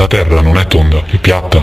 La terra non è tonda, è piatta.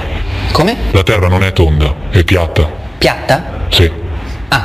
Come? La terra non è tonda, è piatta. Piatta? Sì.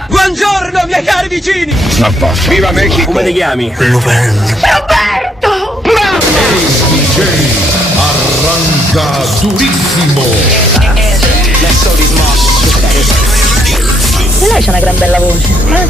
Buongiorno miei cari vicini! Basta. Viva Mexico! Come ti chiami? Roberto! Arranca durissimo. Lei c'ha una gran bella voce. eh?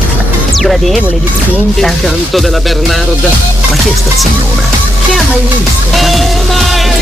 Gradevole, distinta. canto della Bernarda. Ma chi è sta signora? Chi ha mai visto?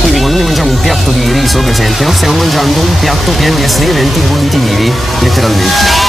Quindi quando noi mangiamo un piatto di riso, per esempio, stiamo mangiando un piatto pieno di esseri viventi vivi, letteralmente.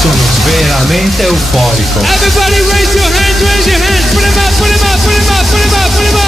Sono veramente euforico. Everybody raise your hands, raise your hands, put them up, put them up, put them up, put them up, put them up!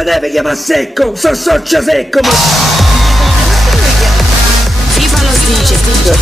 Mi deve chiamare secco, so secco, ma... FIFA lo dice.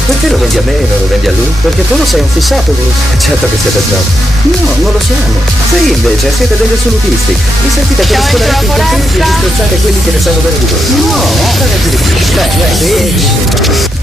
Perché lo vendi a me e non lo vendi a lui? Perché tu lo sei un fissato, Bruce. Certo che siete snob. No, non lo siamo. Voi invece siete degli assolutisti. Vi sentite come scolariti in contenti e disprezzate quelli che ne sanno bene di voi. No, ragazzi di più. Dai, dai, sì.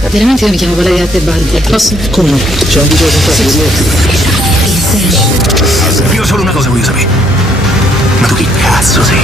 Veramente io mi chiamo Valeria Tebaldi. Posso? Come no? C'è un video con Sì. Io solo una cosa voglio sapere. Ma tu chi cazzo sei?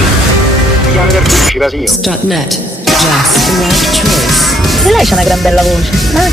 Strutnet. Jazz. Right choice. E lei c'ha una gran bella voce. eh?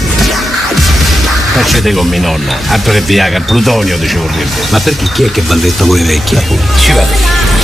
Facete con mia nonna. Abbreviaga il plutonio di vorrebbe. Ma perché chi è che balletta voi vecchi? Ci vado.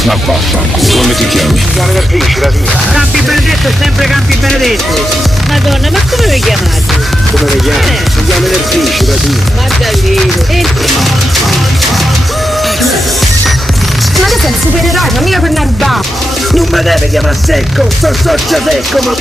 Ma basta. Come ti chiami? Campi Benedetto è sempre Campi Benedetto! Madonna, ma come vi chiamate? Come le chiami? Si chiama del principe, sì. Maddalino. E Ma tu sei un supereroe, ma mica per Narba. Non mi deve chiamare secco, so socio secco, ma...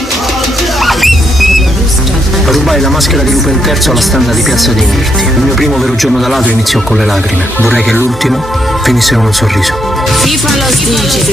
Rubai la maschera di Lupin III alla standa di Piazza dei Mirti. Il mio primo vero giorno da ladro iniziò con le lacrime. Vorrei che l'ultimo finisse con un sorriso. FIFA lo dice.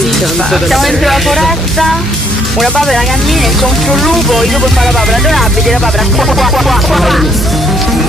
siamo dentro la foresta. Una papera cammina incontra un lupo, il lupo fa la papera adorabile, la papera qua qua qua qua qua.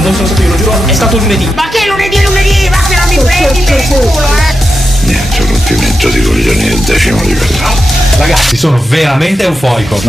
Non sono stato io, lo giuro, è stato lunedì. Ma che lunedì lunedì? Ma che non mi prendi per il culo, eh! Niente, rompimento di coglioni del decimo livello. Ragazzi, sono veramente. Ma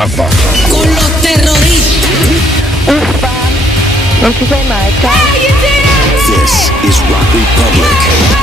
basta. Con lo terrorista. Uffa. Non ci sei mai, ciao. This is Rock Republic.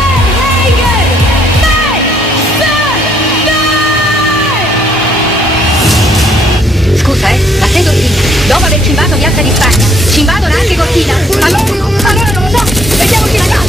Scusa, eh, ma sei Cortina? Dopo aver cimbato Piazza di Spagna, cimbadono anche Cortina? Allora, allora non lo so, vediamoci la casa?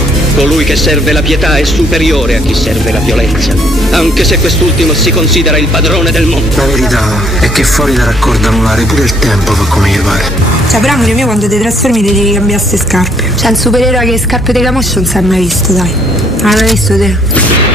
Colui che serve la pietà è superiore a chi serve la violenza, anche se quest'ultimo si considera il padrone del mondo. La verità è che fuori da raccordo anulare pure il tempo fa come gli pare. Cioè, però amore mio, quando ti trasformi ti devi cambiare queste scarpe. C'è un supereroe che scarpe di Lamosh non si è mai visto, dai. Ah, l'hai visto te?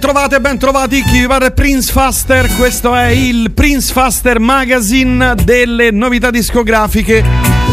Ben trovate, ben trovati, chi vi parla Prince Faster, questo è il Prince Faster Magazine delle novità discografiche.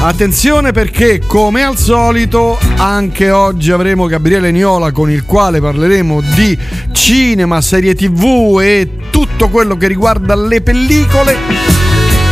Attenzione perché come al solito anche oggi avremo Gabriele Niola con il quale parleremo di cinema, serie tv e tutto quello che riguarda le pellicole.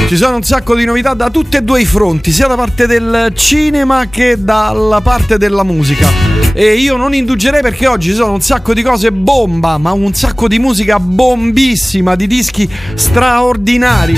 Ci sono un sacco di novità da tutti e due i fronti, sia da parte del cinema che dalla parte della musica. E io non indugerei perché oggi ci sono un sacco di cose bomba, ma un sacco di musica bombissima, di dischi straordinari.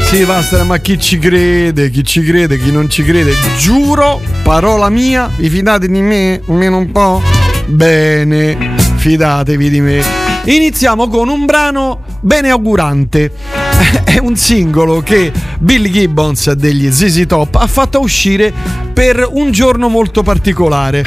Sì, basta, ma chi ci crede, chi ci crede, chi non ci crede, giuro, parola mia, vi fidate di me? Almeno un po'? Bene, fidatevi di me. Iniziamo con un brano beneaugurante. È un singolo che Billy Gibbons degli ZZ Top ha fatto uscire per un giorno molto particolare.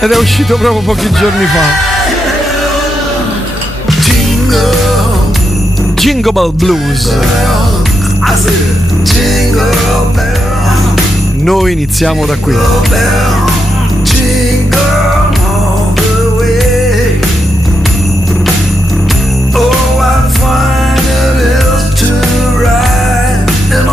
ed è uscito proprio pochi giorni fa. Jingle Bell Blues. Noi iniziamo da qui.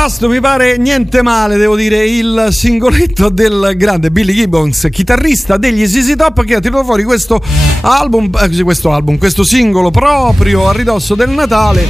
Antipasto mi pare niente male, devo dire, il singoletto del grande Billy Gibbons, chitarrista degli ZZ Top che ha tirato fuori questo album, eh, questo album, questo singolo proprio a ridosso del Natale.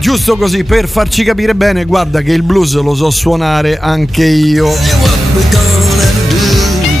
Giusto così per farci capire bene, guarda che il blues lo so suonare anche io.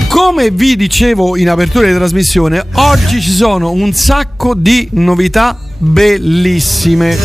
Come vi dicevo in apertura di trasmissione, oggi ci sono un sacco di novità bellissime.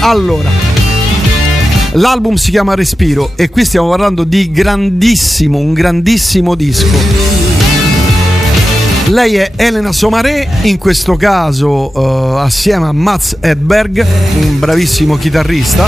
Allora, L'album si chiama Respiro e qui stiamo parlando di grandissimo, un grandissimo disco. Lei è Elena Somaré, in questo caso eh, assieme a Mats Edberg, un bravissimo chitarrista.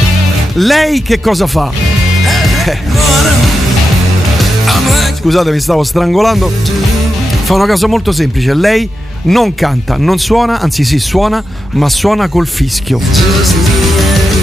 Lei che cosa fa? Eh. Scusate, mi stavo strangolando. Fa una cosa molto semplice. Lei non canta, non suona, anzi sì, suona, ma suona col fischio.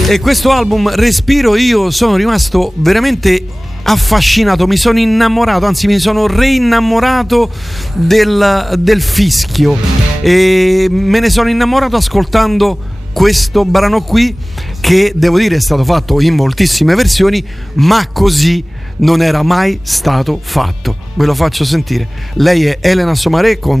E questo album Respiro io sono rimasto veramente affascinato, mi sono innamorato, anzi mi sono reinnamorato del, del fischio e me ne sono innamorato ascoltando questo brano qui che devo dire è stato fatto in moltissime versioni, ma così non era mai stato fatto. Ve lo faccio sentire. Lei è Elena Somaré con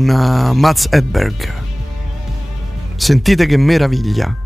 uh, Mats Edberg. Sentite che meraviglia.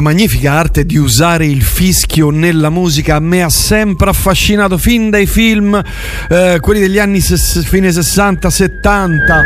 La magnifica arte di usare il fischio nella musica a me ha sempre affascinato fin dai film, eh, quelli degli anni ses- fine 60-70.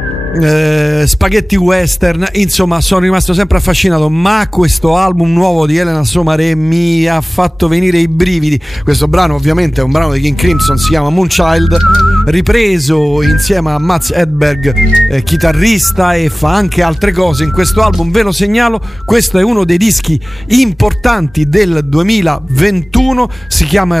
Eh, spaghetti western, insomma, sono rimasto sempre affascinato. Ma questo album nuovo di Elena Somare mi ha fatto venire i brividi. Questo brano, ovviamente, è un brano di King Crimson, si chiama Moonchild, ripreso insieme a Mats Edberg, eh, chitarrista e fa anche altre cose in questo album. Ve lo segnalo, questo è uno dei dischi importanti del 2021, si chiama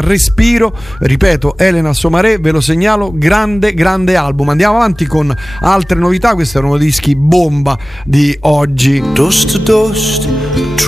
Respiro, ripeto, Elena Somaré, ve lo segnalo, grande, grande album. Andiamo avanti con altre novità, questo è uno dei dischi bomba di oggi.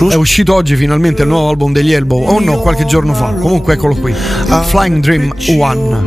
È uscito oggi finalmente il nuovo album degli Elbow, o oh no, qualche giorno fa, comunque eccolo qui, Flying Dream 1.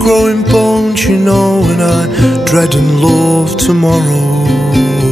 don't you know? And I dread and love tomorrow. Mm-hmm.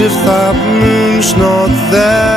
if that moon's not there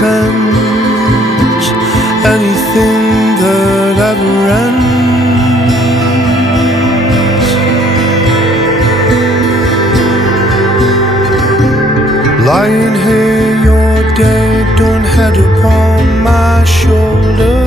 transcends anything that ever ends. Lying here, your day done head upon my shoulder.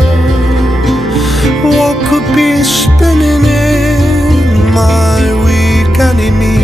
What could be spinning in my weak enemy?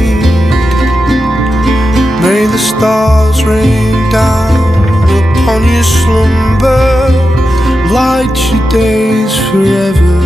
May the stars rain down upon your slumber, light your days forever,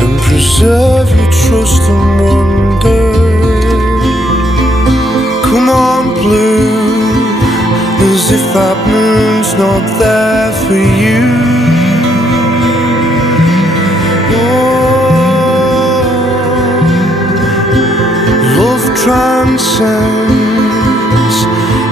and preserve your trust and wonder. Come on, blue, as if that moon's not there for you. Oh, love transcends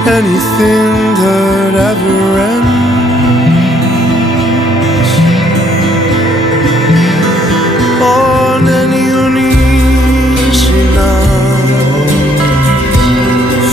anything that ever ends.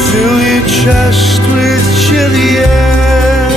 Fill your chest with chilly air.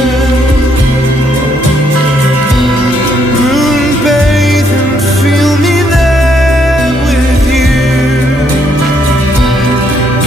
Moon bathe and feel me there with you.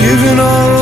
Giving our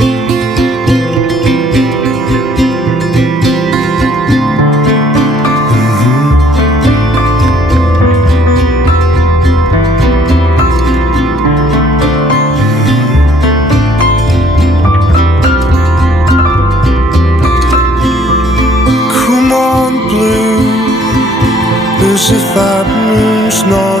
no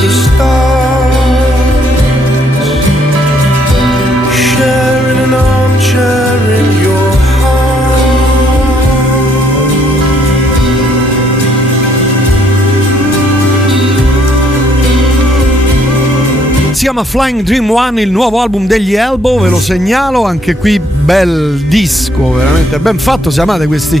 chiama Flying Dream One, il nuovo album degli Elbow, ve lo segnalo, anche qui bel disco, veramente ben fatto, se amate questi,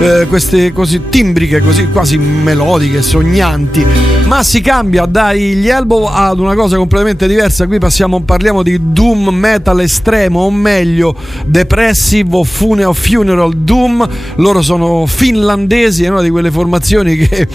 eh, queste così timbriche, così quasi melodiche, sognanti, ma si cambia dagli Elbow ad una cosa completamente diversa, qui passiamo, parliamo di doom metal estremo, o meglio, depressive o fune- o funeral doom, loro sono finlandesi, è una di quelle formazioni che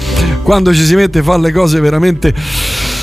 quando ci si mette a fare le cose veramente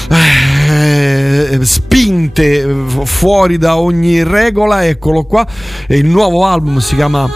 eh, spinte eh, fuori da ogni regola eccolo qua. E il nuovo album si chiama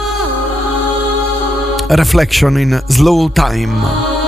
Reflection in Slow Time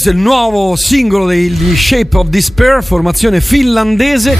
questo è il nuovo singolo degli Shape of Despair, formazione finlandese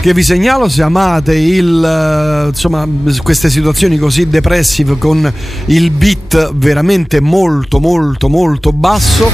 che vi segnalo se amate il, eh, insomma, queste situazioni così depressive con il beat veramente molto molto molto basso.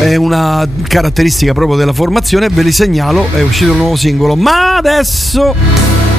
È una caratteristica proprio della formazione, ve li segnalo, è uscito un nuovo singolo. Ma adesso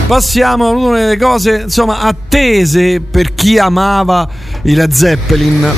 passiamo a una delle cose insomma attese per chi amava i Led Zeppelin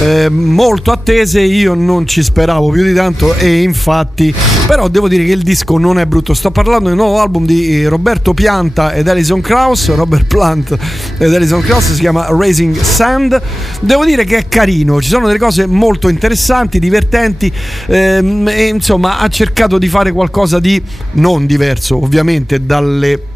eh, molto attese io non ci speravo più di tanto e infatti però devo dire che il disco non è brutto. Sto parlando del nuovo album di eh, Roberto Pianta ed Alison Krauss Robert Plant ed Alison Krauss si chiama Raising Sand. Devo dire che è carino ci sono delle cose molto interessanti divertenti ehm, e insomma ha cercato di fare qualcosa di non diverso ovviamente dalle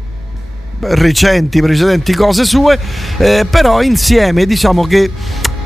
recenti precedenti cose sue eh, però insieme diciamo che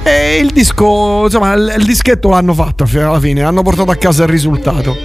eh, il disco insomma il, il dischetto l'hanno fatto alla fine hanno portato a casa il risultato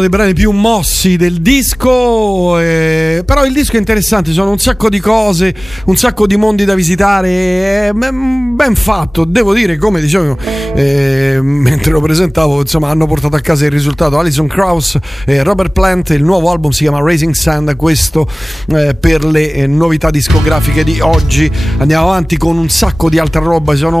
dei brani più mossi del disco, eh, però il disco è interessante, sono un sacco di cose, un sacco di mondi da visitare, è ben fatto, devo dire come dicevo eh, mentre lo presentavo, insomma hanno portato a casa il risultato. Alison Krauss e Robert Plant, il nuovo album si chiama Raising Sand, questo eh, per le eh, novità discografiche di oggi. Andiamo avanti con un sacco di altra roba, sono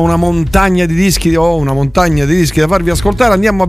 una montagna di dischi, ho oh, una montagna di dischi da farvi ascoltare, andiamo a,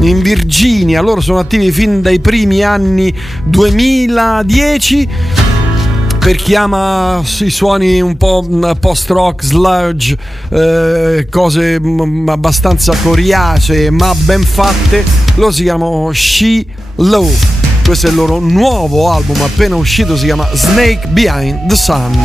in Virginia, loro sono attivi fin dai primi anni 2010 per chi ama i suoni un po' post rock, sludge, eh, cose m- abbastanza coriacee ma ben fatte, lo si chiamano She Low. Questo è il loro nuovo album appena uscito, si chiama Snake Behind the Sun.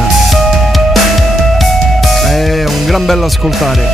È un gran bello ascoltare.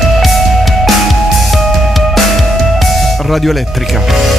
Radio Elettrica.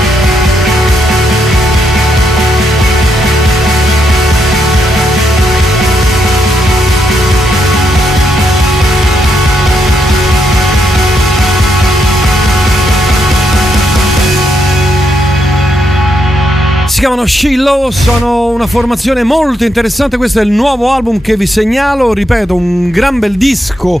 Chiamano Shiloh, sono una formazione molto interessante, questo è il nuovo album che vi segnalo, ripeto, un gran bel disco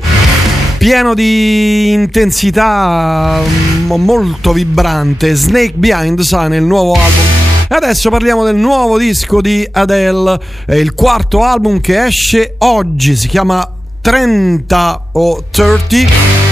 pieno di intensità, mm, molto vibrante, Snake Behind Sun è il nuovo album. E Adesso parliamo del nuovo disco di Adele, è il quarto album che esce oggi, si chiama 30 o 30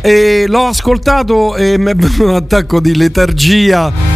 e l'ho ascoltato e mi è venuto un attacco di letargia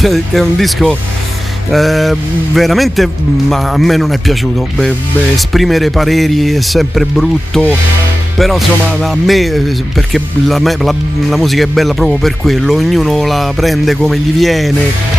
che è un disco eh, veramente ma a me non è piaciuto. Beh, beh, esprimere pareri è sempre brutto però insomma a me eh, perché la, la- la musica è bella proprio per quello. Ognuno la prende come gli viene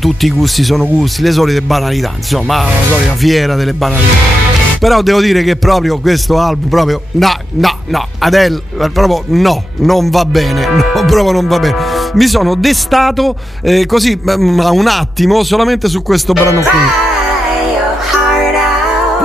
tutti i gusti sono gusti le solite banalità insomma la solita fiera delle banalità però devo dire che proprio questo album, proprio no, no, no, Adele, proprio no, non va bene, no, proprio non va bene. Mi sono destato eh, così, ma un attimo, solamente su questo brano qui.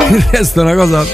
Il resto è una cosa...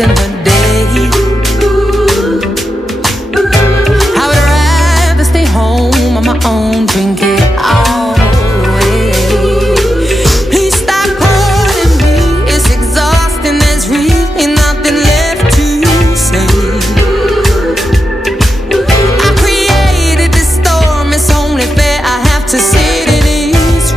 idea of facing the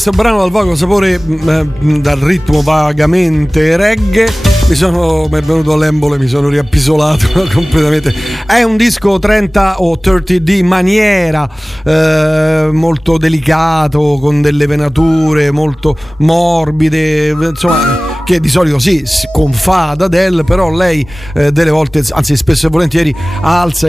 questo brano dal vago sapore, mh, eh, dal ritmo vagamente reggae, mi sono mi è venuto all'embole, mi sono riappisolato completamente. È un disco 30 o 30 di maniera, eh, molto delicato, con delle venature molto morbide, insomma, che di solito sì, si confà ad Adele, però lei eh, delle volte, anzi spesso e volentieri, alza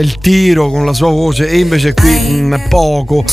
il tiro con la sua voce e invece qui mh, poco,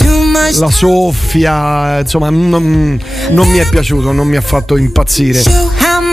la soffia, insomma, non, non mi è piaciuto, non mi ha fatto impazzire.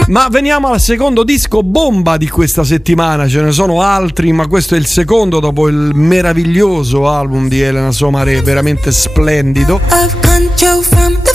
Ma veniamo al secondo disco bomba di questa settimana, ce ne sono altri, ma questo è il secondo dopo il meraviglioso album di Elena Somare, veramente splendido.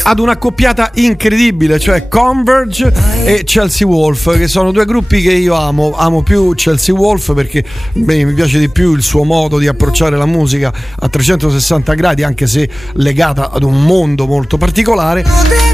Ad un'accoppiata incredibile, cioè Converge e Chelsea Wolf, che sono due gruppi che io amo. Amo più Chelsea Wolf perché beh, mi piace di più il suo modo di approcciare la musica a 360 gradi, anche se legata ad un mondo molto particolare.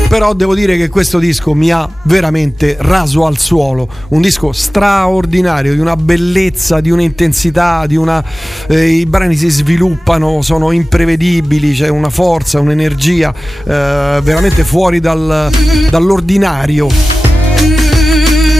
Però devo dire che questo disco mi ha veramente raso al suolo. Un disco straordinario, di una bellezza, di un'intensità, di una. eh, I brani si sviluppano, sono imprevedibili, c'è una forza, un'energia eh, veramente fuori dal- dall'ordinario.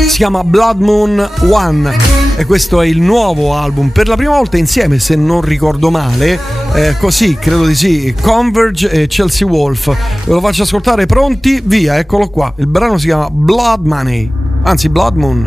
Si chiama Blood Moon One e questo è il nuovo album per la prima volta insieme se non ricordo male eh, così credo di sì Converge e Chelsea Wolf ve lo faccio ascoltare pronti via eccolo qua il brano si chiama Blood Money anzi Blood Moon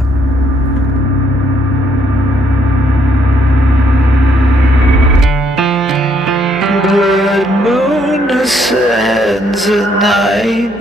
Blood moon ascends at night.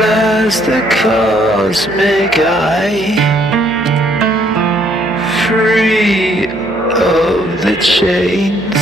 Last the cosmic eye. Free of the chains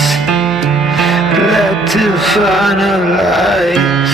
that define our lives.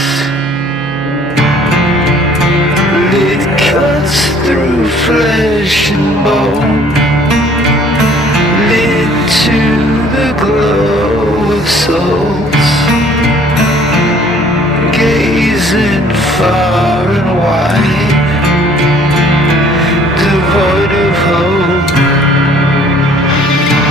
Cuts through flesh and bone. Lit to the glow of souls.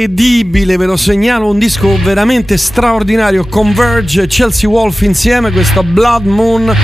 Incredibile, ve lo segnalo, un disco veramente straordinario. Converge Chelsea Wolf insieme, questa Blood Moon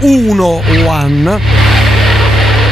1 One.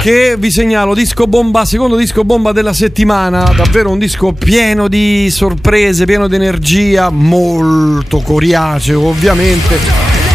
Che vi segnalo, disco bomba, secondo disco bomba della settimana, davvero un disco pieno di sorprese, pieno di energia, molto coriaceo ovviamente,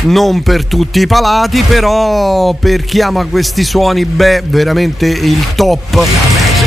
non per tutti i palati, però per chi ama questi suoni, beh, veramente il top.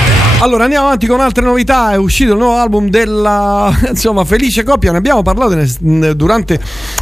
Allora andiamo avanti con altre novità, è uscito il nuovo album della insomma Felice Coppia, ne abbiamo parlato durante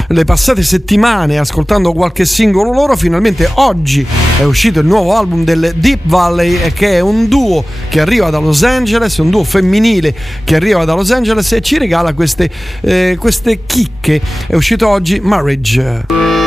le passate settimane ascoltando qualche singolo loro, finalmente oggi è uscito il nuovo album delle Deep Valley eh, che è un duo che arriva da Los Angeles, un duo femminile che arriva da Los Angeles e ci regala queste, eh, queste chicche, è uscito oggi Marriage.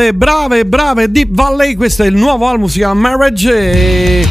Brave, brave, brave. Deep Valley, questo è il nuovo album, si chiama Marriage. E...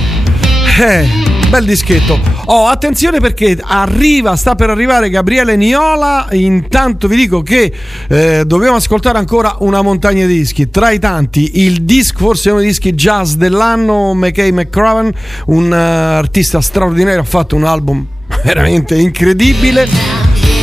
Eh, bel dischetto. Oh, attenzione perché arriva, sta per arrivare Gabriele Niola. Intanto vi dico che eh, dobbiamo ascoltare ancora una montagna di dischi. Tra i tanti, il disco, forse uno dei dischi jazz dell'anno, McKay McCraven, un eh, artista straordinario, ha fatto un album veramente incredibile.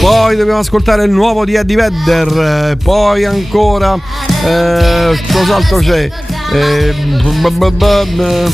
Poi dobbiamo ascoltare il nuovo di Eddie Vedder. eh, Poi ancora. eh, cos'altro c'è? Eh, b- b- b-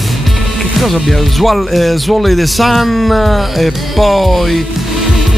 che cosa abbiamo? Swall- eh, Swallow the Sun. E poi.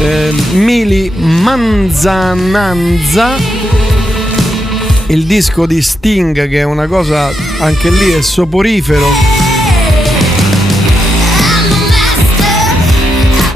eh, Mili Manzananza. Il disco di Sting, che è una cosa anche lì è soporifero.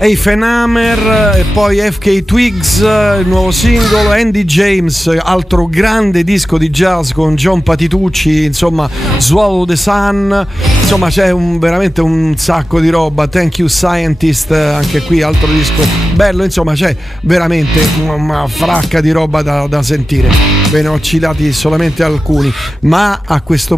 Eifen Hammer e poi FK Twigs, il nuovo singolo, Andy James, altro grande disco di jazz con John Patitucci, insomma, Swallow the Sun, insomma c'è un- veramente un sacco di roba, Thank You Scientist, anche qui altro disco bello, insomma c'è veramente una, una fracca di roba da, da sentire, ve ne ho citati solamente alcuni, ma a questo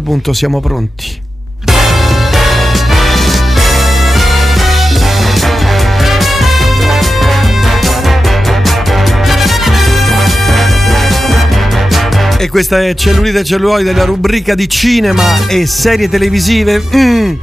punto siamo pronti. E questa è Cellulite e Celluloide, la rubrica di cinema e serie televisive mm,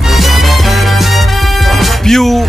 più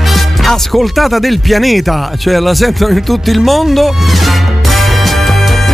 ascoltata del pianeta, cioè la sentono in tutto il mondo,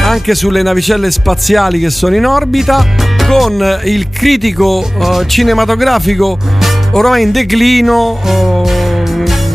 anche sulle navicelle spaziali che sono in orbita, con il critico eh, cinematografico ormai in declino, oh,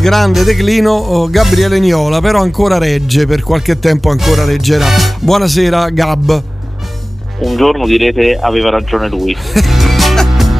grande declino, oh, Gabriele Niola, però ancora regge, per qualche tempo ancora reggerà. Buonasera Gab. Un giorno direte aveva ragione lui.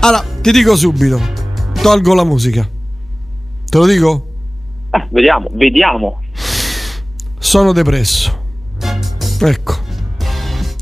Allora, ti dico subito, tolgo la musica. Te lo dico? Eh, vediamo, vediamo. Sono depresso. Ecco.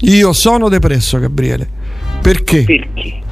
Io sono depresso, Gabriele. Perché? Perché?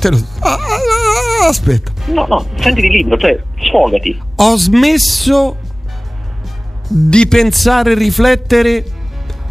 Te lo... Ah, ah, ah, aspetta. No, no, sentiti libero, cioè sfogati. Ho smesso di pensare e riflettere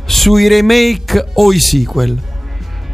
sui remake o i sequel.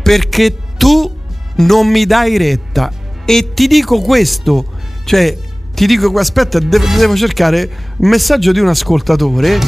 Perché tu non mi dai retta. E ti dico questo, cioè, ti dico, aspetta, devo, cercare un messaggio di un ascoltatore.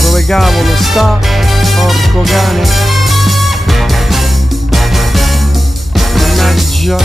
Dove cavolo sta? Porco cane. Mannaggia.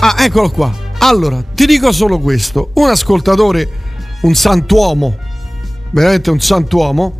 Ah, eccolo qua. Allora, ti dico solo questo. Un ascoltatore, un santuomo, veramente un santuomo,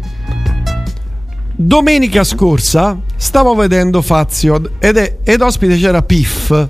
domenica scorsa stavo vedendo Fazio ed, è- ed ospite c'era Piff.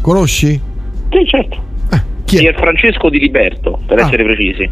Conosci? Sì, certo. chi è? Pier Francesco di Liberto, per Ah. essere precisi.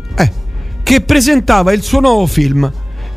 che presentava il suo nuovo film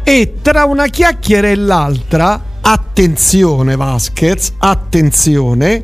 e tra una chiacchiera e l'altra, attenzione Vasquez, attenzione,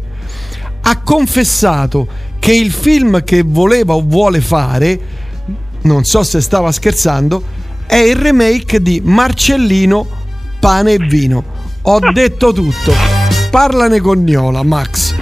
ha confessato che il film che voleva o vuole fare, non so se stava scherzando, è il remake di Marcellino Pane e Vino. Ho detto tutto. Parlane con Niola, Max.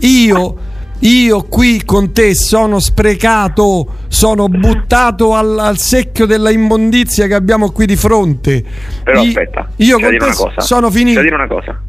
Io, io qui con te sono sprecato, sono buttato al, al secchio della immondizia che abbiamo qui di fronte. Però Io- aspetta, io con te sono finito. dire una cosa.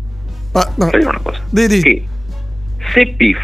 Ah, no. Dire una cosa. Di, Che se Piff,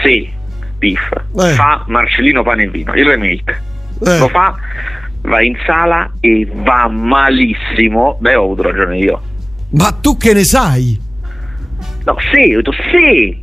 se Piff Eh. fa Marcellino Pane e Vino, il remake, Eh. lo fa, va in sala e va malissimo. Beh, ho avuto ragione io. Ma tu che ne sai? No, se, ho detto se,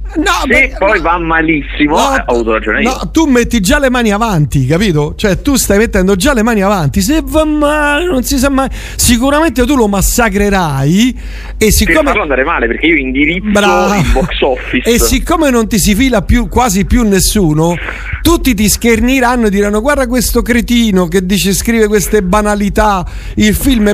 se poi va malissimo, No, ho avuto ragione io. No, tu metti già le mani avanti, capito? Cioè, tu stai mettendo già le mani avanti. Se va male, non si sa mai. Sicuramente tu lo massacrerai. E Per siccome. farlo andare male, perché io indirizzo Bravo. il box office. E siccome non ti si fila più, quasi più nessuno, tutti ti scherniranno e diranno: Guarda questo cretino che dice scrive queste banalità. Il film è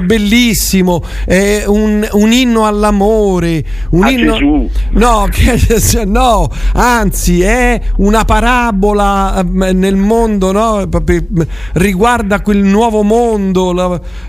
bellissimo, è un, un inno all'amore, un A inno. Gesù. No, che- no, anzi, è una parabola ehm, nel mondo, no? Ehm, Riguarda quel nuovo mondo,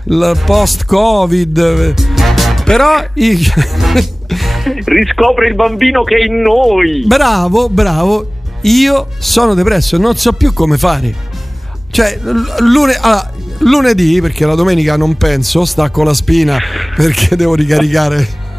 la post-Covid. Però. i- Riscopre il bambino che è in noi. Bravo, bravo. Io sono depresso, non so più come fare. Cioè, l'une- allora, lunedì, perché la domenica non penso, stacco la spina perché devo ricaricare.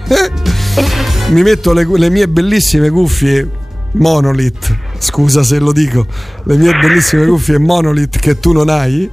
Mi metto le, le mie bellissime cuffie Monolith. Scusa se lo dico, le mie bellissime cuffie Monolith che tu non hai.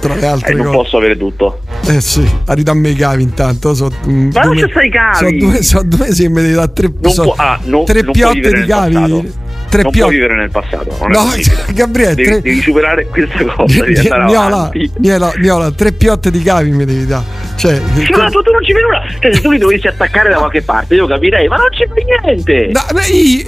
Tra le altre Eh, non cose. posso avere tutto. Eh sì, ridammi i cavi intanto. So, mm, Ma non ci stai i cavi! So due, so due mesi che mi devi dare tre, Non so- può- ah, no- tre non puoi piotte di cavi. Tre non piotte. puoi vivere nel passato. No. Gabriele, devi, tre- devi superare questa cosa. Devi Niola. Niola, Niola, tre piotte di cavi mi devi dare. Cioè, Sì, ma tu, tu non ci vedi nulla. Cioè, se tu li dovessi attaccare da qualche parte, io capirei, ma non ci fai niente. No, beh, io,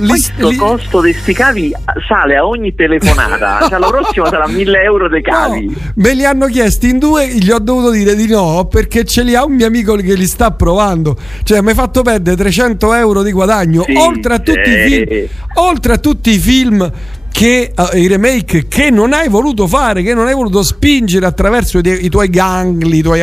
io Questo li- costo di sti cavi sale a ogni telefonata. cioè, la prossima sarà 1000 euro dei cavi. me li hanno chiesti in due, gli ho dovuto dire di no perché ce li ha un mio amico che li sta provando. Cioè, mi hai fatto perdere 300 euro di guadagno. Sì, oltre, a tutti i sì. film, oltre a tutti i film che eh, i remake che non hai voluto fare, che non hai voluto spingere attraverso i, te- i tuoi gangli, i tuoi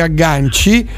agganci.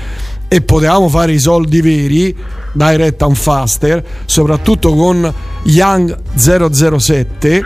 E potevamo fare i soldi veri, direct and faster, soprattutto con Young 007.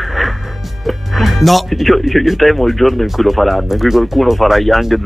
No, Io, io- io temo il giorno in cui lo faranno, in cui qualcuno farà Young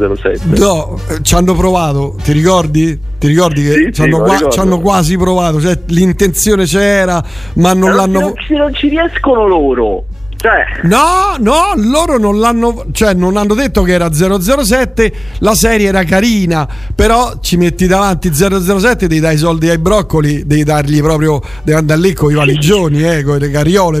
007. No, ci hanno provato, ti ricordi? Ti ricordi che Sì, ci, sì, hanno lo qua- ci hanno quasi provato? Cioè, l'intenzione c'era, ma non Ma l'hanno. non, ci, non ci riescono loro. Cioè, No, no, loro non l'hanno, cioè non hanno detto che era 007, la serie era carina, però ci metti davanti 007, devi dare i soldi ai broccoli, devi dargli proprio, devi andare lì con i valigioni, eh, con le cariole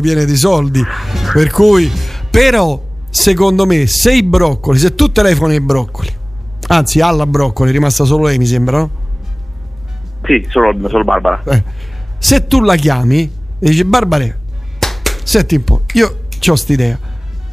piene di soldi. Per cui, però, secondo me, se i broccoli, se tu telefoni ai broccoli, anzi alla broccoli, è rimasta solo lei mi sembra, no? sì, solo, solo Barbara. Eh, se tu la chiami e dici Barbare, senti un po', io ho st'idea,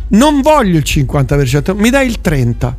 non voglio il 50%, mi dai il 30%.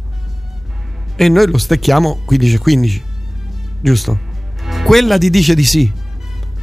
E noi lo stecchiamo 15-15, giusto? Quella ti dice di sì.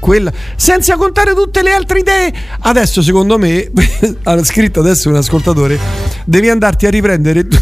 Quella, senza contare tutte le altre idee. Adesso, secondo me, ha scritto adesso un ascoltatore, devi andarti a riprendere.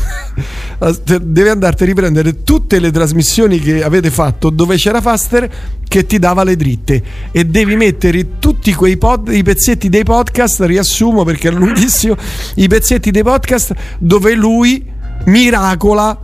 devi andarti a riprendere tutte le trasmissioni che avete fatto dove c'era Faster che ti dava le dritte e devi mettere tutti quei pod, i pezzetti dei podcast, riassumo perché è lunghissimo, i pezzetti dei podcast dove lui miracola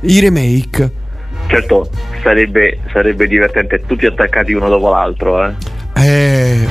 i remake. Certo, sarebbe, sarebbe divertente, tutti attaccati uno dopo l'altro. Eh. Eh,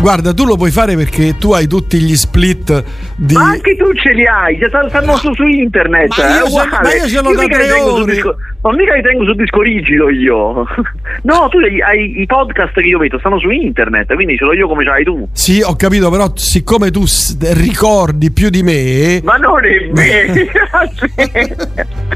guarda, tu lo puoi fare perché tu hai tutti gli split di. Ma anche tu ce li hai, stanno- su, su internet. Ma io ce- uguale. ma io ce l'ho da mica li tre ore. disco- ma mica li tengo su disco rigido io. no, tu hai, hai i podcast che io vedo, stanno su internet, quindi ce l'ho io come ce l'hai tu. Sì, ho capito, però siccome tu ricordi più di me, Ma non è vero.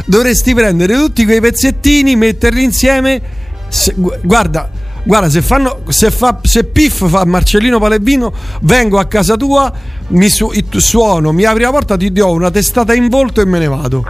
dovresti prendere tutti quei pezzettini, metterli insieme. Se- gu- guarda, guarda, se fanno. Se, fa, se Piff fa Marcellino Palevino, vengo a casa tua, mi su- suono, mi apri la porta, ti do una testata in volto e me ne vado.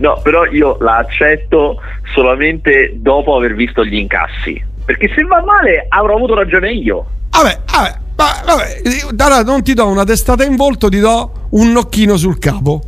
No, però io la accetto solamente dopo aver visto gli incassi. Perché se va male avrò avuto ragione io. Vabbè, vabbè, va- vabbè, allora non ti do una testata in volto, ti do un nocchino sul capo.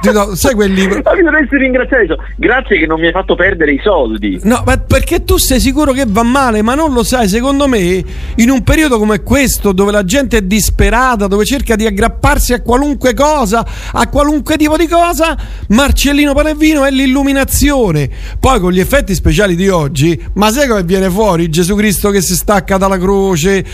Do, sai quelli. Ma mi dovresti ringraziare. Grazie che non mi hai fatto perdere i soldi. No, ma perché tu sei sicuro che va male, ma non lo sai. Secondo me, in un periodo come questo, dove la gente è disperata, dove cerca di aggrapparsi a qualunque cosa, a qualunque tipo di cosa, Marcellino Panevino è l'illuminazione. Poi con gli effetti speciali di oggi, ma sai come viene fuori Gesù Cristo che si stacca dalla croce,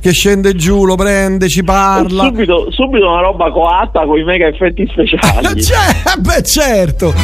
che scende giù, lo prende, ci parla. Subito, subito una roba coatta con i mega effetti speciali. Cioè, beh, certo.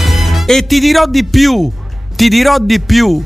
E ti dirò di più. Ti dirò di più.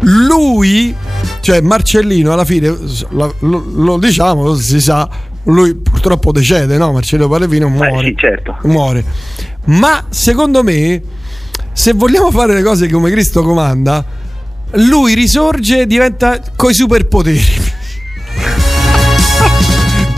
Lui, cioè Marcellino, alla fine lo, lo diciamo, si sa. Lui purtroppo decede, no? Marcello Palevino muore. sì, certo. Muore. Ma secondo me, se vogliamo fare le cose come Cristo comanda, lui risorge e diventa coi superpoteri.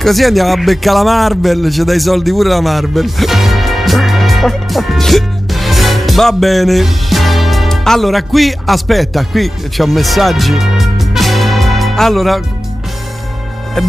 Così andiamo a beccare la Marvel, ci dai soldi pure la Marvel. Va bene. Allora, qui aspetta, qui c'ho messaggi. Allora,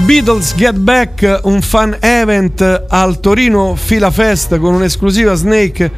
Beatles Get Back, un fan event al Torino Fila Fest con un'esclusiva Snake.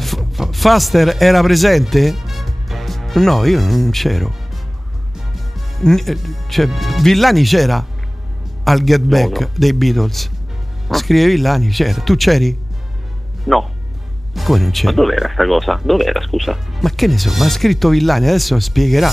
F- Faster era presente? No, io non c'ero. N- eh, cioè, Villani c'era al Get Back dei Beatles. Scrive Villani, c'era. Tu c'eri? No. Come non c'eri? Ma dov'era sta cosa? Dov'era, scusa? Ma che ne so, ma ha scritto Villani, adesso spiegherà.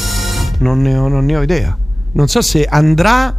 Non ne ho, non ne ho idea. Non so se andrà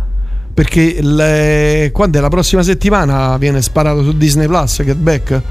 perché le- quando è la prossima settimana viene sparato su Disney Plus Get Back,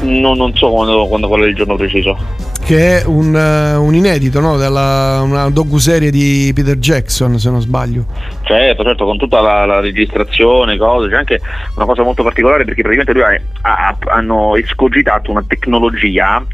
No, non so quando, quando qual è il giorno preciso. Che è un, eh, un inedito, no? Della, una docuserie di Peter Jackson, se non sbaglio. Certo, certo, con tutta la, la registrazione, cose, c'è anche una cosa molto particolare perché praticamente lui ha- ha- hanno escogitato una tecnologia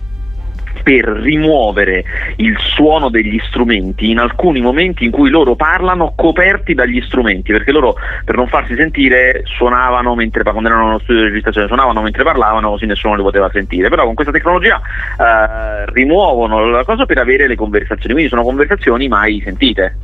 per rimuovere il suono degli strumenti in alcuni momenti in cui loro parlano coperti dagli strumenti, perché loro per non farsi sentire suonavano mentre quando erano nello studio di registrazione, suonavano mentre parlavano così nessuno li poteva sentire, però con questa tecnologia eh, rimuovono la cosa per avere le conversazioni, quindi sono conversazioni mai sentite.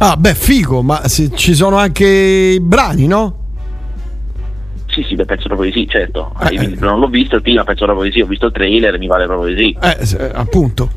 Ah, beh, figo, ma ci sono anche i brani, no? Sì, sì, beh, penso proprio di sì, certo. Io non l'ho visto il prima, penso proprio di sì, ho visto il trailer, mi pare proprio di sì. Eh, se- appunto.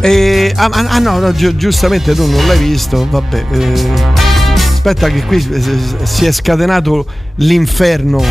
E, ah, ah, no, no, gi- giustamente tu non l'hai visto, vabbè. eh, aspetta che qui eh, si è scatenato l'inferno.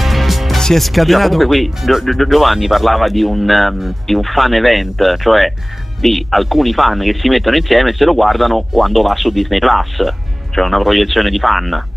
Si è scatenato... comunque qui Gio- Gio- Giovanni parlava di un, um, di un fan event, cioè di alcuni fan che si mettono insieme e se lo guardano quando va su Disney Plus, cioè una proiezione di fan.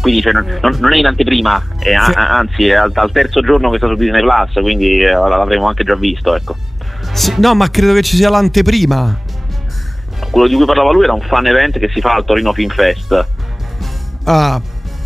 Quindi cioè, non, non- non è in anteprima, è a- anzi è al, al terzo giorno che sta su Disney Plus, quindi eh, l'avremo anche già visto. Ecco. Sì, no, ma credo che ci sia l'anteprima. Quello di cui parlava lui era un fan event che si fa al Torino Film Fest. Ah,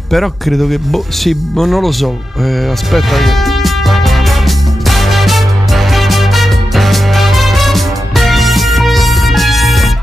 però credo che... boh, sì, boh, non lo so. Eh, aspetta che...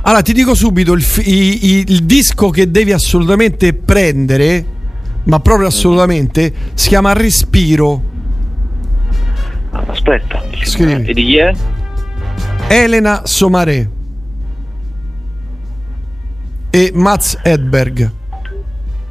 Allora, ti dico subito il, fi- i- i- il disco che devi assolutamente prendere, ma proprio assolutamente, si chiama Respiro. Ah, Aspetta, Scrivi. e di chi è? Elena Somare e Mats Edberg.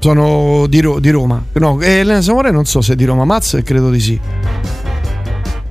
Sono di, Ro- di Roma. No, Elena Somare non so se è di Roma, Mats credo di sì.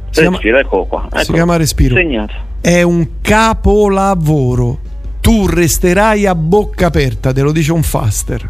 Si chiama, eccolo qua. si ecco. chiama Respiro. Segnato. È un capolavoro. Tu resterai a bocca aperta, te lo dice un faster.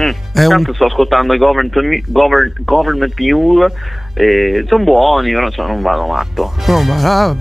Mm. È Tanto sto ascoltando i government, govern- government Mule, eh, sono buoni, però insomma, non vado matto. No, ma ah.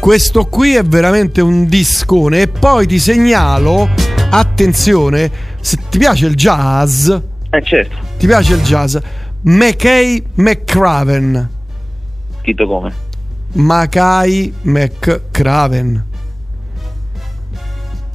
Questo qui è veramente un discone. E poi ti segnalo, attenzione, se ti piace il jazz, Eh certo, ti piace il jazz, McKay McCraven. scritto come? Mackay McCraven.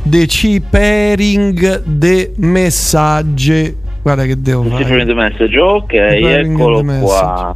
Decipering de messaggi. Guarda che devo fare. Different message, ok, Preparing eccolo message. qua.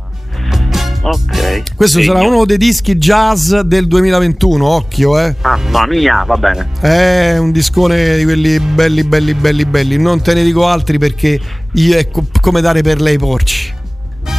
Ok. Questo Segno. sarà uno dei dischi jazz del 2021, occhio, eh. Mamma mia, va bene. È un discone di quelli belli, belli, belli, belli. Non te ne dico altri perché io è co- come dare per lei porci.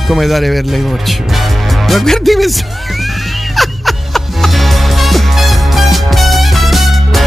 Come dare per lei porci. Ma guardi questo.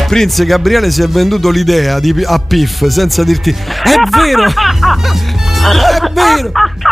Prince Gabriele si è venduto l'idea di, a Piff senza dirti è vero è vero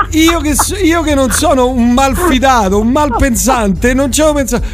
io che, io che non sono un malfidato un malpensante non ci avevo pensato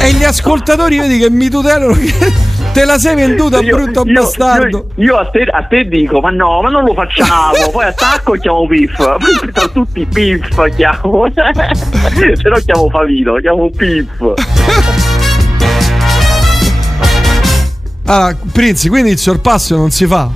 e gli ascoltatori vedi che mi tutelano che te la sei venduta Io- brutto io- bastardo Io, io a, te, a te dico, ma no, ma non lo facciamo. Poi attacco e chiamo Piff. Poi tra tutti Piff chiamo. Se no chiamo Favino, chiamo Piff. Ah Prince quindi il sorpasso non si fa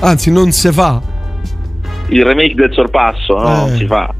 anzi non si fa Il remake del sorpasso, no? Eh. Non si fa.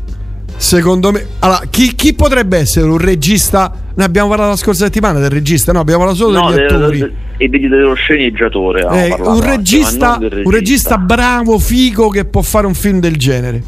Secondo me, allora, chi, chi potrebbe essere un regista? Ne abbiamo parlato la scorsa settimana del regista, no? Abbiamo parlato solo No, degli de- attori. de- e degli- dello sceneggiatore. Eh, parlato un, anche, ma regista, non del un regista bravo, figo che può fare un film del genere.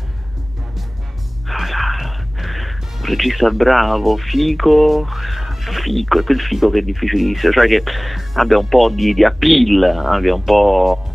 Un regista bravo, figo. Figo, è quel figo che è difficilissimo, cioè che abbia un po' di, di appeal, abbia un po'.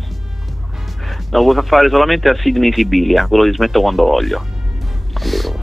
Lo vuoi far fare solamente a Sidney Sibilia, quello di smetto quando voglio.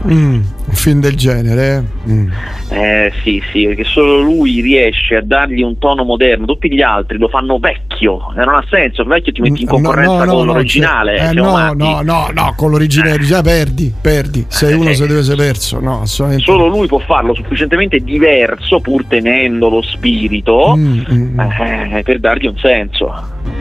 Mm, un film del genere, eh? Mm. Eh sì, sì, perché solo lui riesce a dargli un tono moderno, tutti gli altri lo fanno vecchio, e non ha senso, il vecchio ti metti in No, concorrenza no, con no, l'originale. eh, no, no, no, no, con l'originale già perdi, perdi. Sei uno se deve essere perso, no, assolutamente. Solo lui può farlo sufficientemente diverso, pur tenendo lo spirito, Mm, eh, per dargli un senso.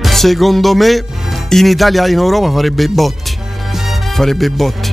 Secondo me in Italia e in Europa farebbe i botti. Farebbe i botti.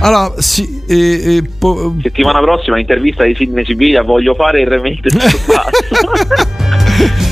Allora, sì, eh, eh, po- Settimana prossima, intervista di Sidney Sibiglia, voglio fare il remake del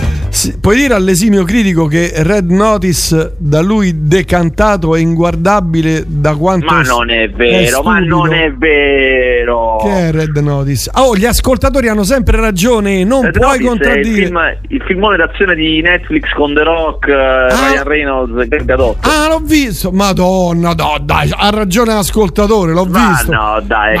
sì, puoi dire all'esimio critico che Red Notice da lui decantato è inguardabile da quanto Ma non è vero, ma stupido. non è vero. Che è Red Notice? Oh, gli ascoltatori hanno sempre ragione, non Red puoi Notice è il, contraddire. film, il filmone d'azione di Netflix con The Rock, eh, Ryan Reynolds e Gal Gadot. Ah, l'ho visto. Madonna, no, dai, ha ragione l'ascoltatore, l'ho Ma visto. no, dai, è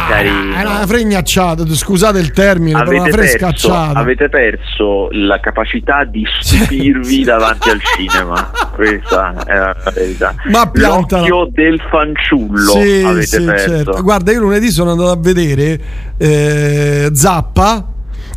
carino. È una fregnacciata, scusate il termine, però una Avete perso, frescacciata. avete perso la capacità di stupirvi davanti al cinema. Questa è la verità. Ma piantala. L'occhio del fanciullo Sì, avete sì, perso. certo. Guarda, io lunedì sono andato a vedere eh, Zappa,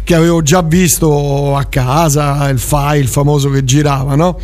che avevo già visto a casa, il file famoso che girava, no?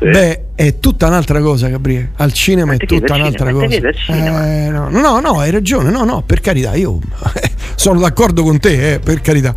Beh, è tutta un'altra cosa, Gabriele. Al cinema è tutta al un'altra cinema, cosa. Eh, no, no, no, hai ragione. No, no, per carità, io sono d'accordo con te, eh, per carità.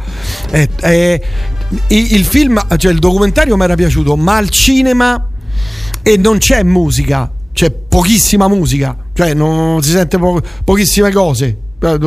Eh, eh, il il film, cioè il documentario mi era piaciuto, ma al cinema e non c'è musica, c'è pochissima musica, cioè non si sente po- pochissime cose. Eh,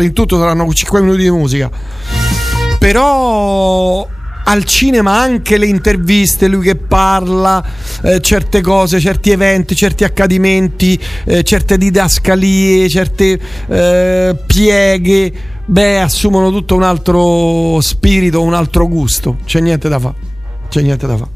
In tutto saranno 5 minuti di musica. Però al cinema anche le interviste, lui che parla, eh, certe cose, certi eventi, certi accadimenti, eh, certe didascalie, certe eh, pieghe, beh, assumono tutto un altro spirito, un altro gusto. C'è niente da fare. C'è niente da fare.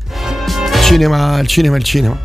Il cinema, il cinema è il cinema.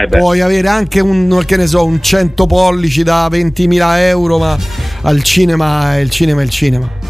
Eh, beh. Puoi avere anche un, che ne so, un 100 pollici da 20.000 euro, ma al cinema il cinema è il cinema.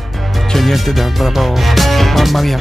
Niente da proprio. Mamma mia.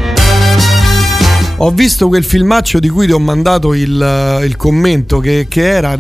Ho visto quel filmaccio di cui ti ho mandato il, il commento che, che era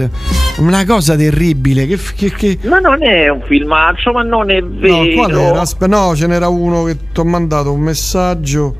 una cosa terribile. Che, che- Ma non è un filmaccio, ma non è vero. No, qual era? No, ce n'era uno che ti ho mandato un messaggio.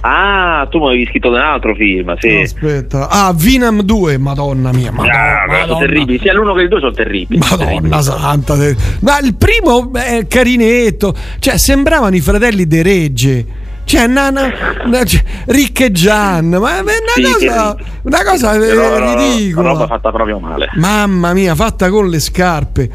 Ah, tu mi avevi scritto un altro film, sì. No, aspetta. Ah, Vinam 2, madonna mia. Madonna, Ah, ma sono madonna. terribili, sia l'uno che il due sono terribili. Madonna santa. te- Ma il primo è carinetto. Cioè, sembravano i fratelli De Regge. Cioè, nana, na- cioè, Rick e Gian. Ma è una Sì, cosa, una cosa eh, Però, Una roba ridicola. fatta proprio male. Mamma mia, fatta con le scarpe.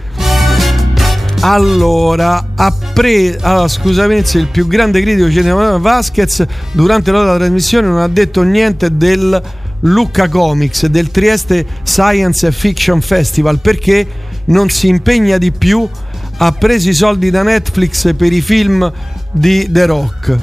Allora, preso. Allora, scusa Venezia, il più grande critico cinematografico Vasquez durante la trasmissione non ha detto niente del Lucca Comics, del Trieste Science Fiction Festival, perché non si impegna di più. Ha preso i soldi da Netflix per i film di The Rock.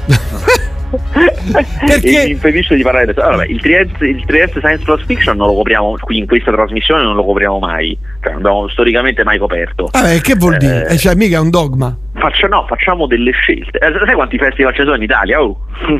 E mi impedisce di parlare. Allora, il Trieste, il Trieste Science Plus Fiction non lo copriamo qui in questa trasmissione, non lo copriamo mai. Cioè, non abbiamo storicamente mai coperto. Vabbè, che vuol dire? Eh, cioè, mica è un dogma. Faccia- no, facciamo delle scelte. Eh, sai quanti festival ci sono in Italia? Oh.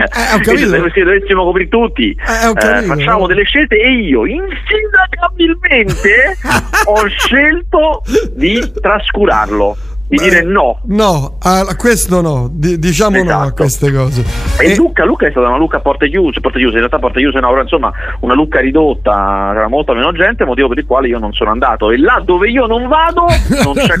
capito. Se se dovessimo coprire tutti, Eh, eh, facciamo delle scelte e io insindacabilmente ho scelto di trascurarlo, di dire no. No, a questo no, Di- diciamo no a Esatto. queste cose. E Lucca, Lucca è stata una Lucca a porte chiuse, porte chiuse, in realtà porte chiuse no, però insomma una Lucca ridotta, c'era molta meno gente, motivo per il quale io non sono andato. E là dove io non vado non c'è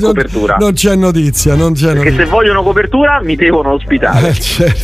copertura. Non c'è notizia, non c'è Perché notizia. se vogliono copertura mi devono ospitare. Eh, certo.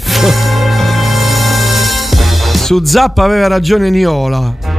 Su Zappa aveva ragione Niola.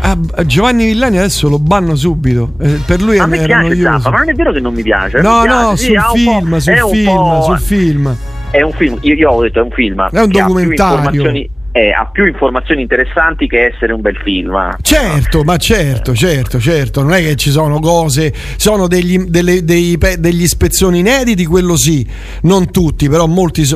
Ah, Giovanni Villani adesso lo banno subito. Eh, per lui A me piace. Zappa, ma non è vero che non mi piace. No, mi piace, no, sì, sul film, sul è film, sul film. È un film, io, io ho detto è un film. È un documentario. eh, ha più informazioni interessanti che essere un bel film. Certo, ma certo, certo, certo, non è che ci sono cose, sono degli, delle- dei degli spezzoni inediti, quello sì, non tutti, però molti,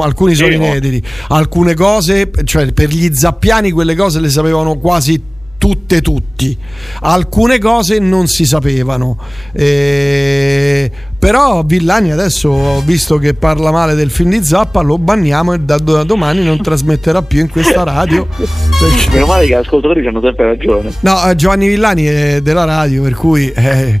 alcuni sono inediti. Alcune cose, cioè per gli zappiani quelle cose le sapevano quasi tutte tutti, alcune cose non si sapevano. Eh, però Villani adesso, visto che parla male del film di Zappa, lo banniamo e da, da domani non trasmetterà più in questa radio. perché- Meno male che gli ascoltatori hanno sempre ragione. No, eh, Giovanni Villani è della radio, per cui eh,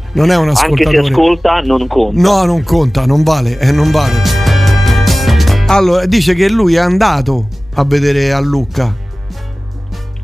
non è un Anche se ascoltatore. ascolta non conta. No, non conta, non vale, eh, non vale. Allora, dice che lui è andato a vedere a Lucca.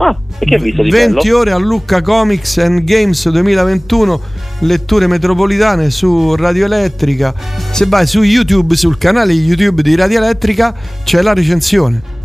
Ah, e che ha visto di 20 bello? ore a Lucca Comics and Games 2021, letture metropolitane su Radio Elettrica. Se vai su YouTube, sul canale YouTube di Radio Elettrica, c'è la recensione.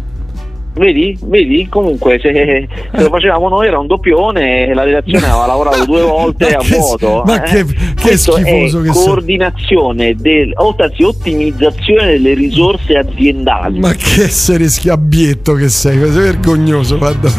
Vedi? Vedi? Comunque se, se lo facevamo noi era un doppione e la redazione aveva lavorato due volte a vuoto. ma eh. che- che schifoso che sei. coordinazione del, o anzi ottimizzazione delle risorse aziendali. Ma che essere schiabbietto che sei, sei vergognoso, guarda.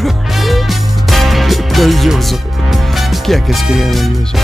Vergognoso. Chi è che scrive vergognoso?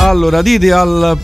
Allora, dite al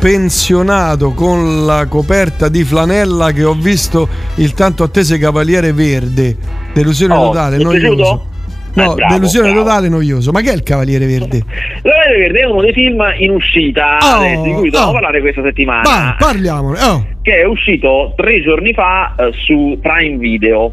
pensionato con la coperta di flanella che ho visto il tanto attese Cavaliere Verde. Delusione Oh, totale, ti è noioso. piaciuto? No, Eh, bravo, delusione bravo. totale, noioso. Ma che è il Cavaliere Verde? La Verde Verde è uno dei film in uscita Oh, eh, di cui dobbiamo oh. parlare questa settimana. Va, parliamone. Oh. che è uscito tre giorni fa eh, su Prime Video.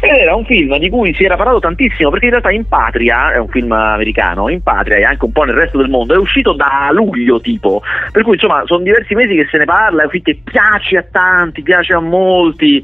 Ed era un film di cui si era parlato tantissimo perché in realtà in patria, è un film americano, in patria e anche un po' nel resto del mondo, è uscito da luglio tipo. Per cui insomma sono diversi mesi che se ne parla, è uscito e piace a tanti, piace a molti,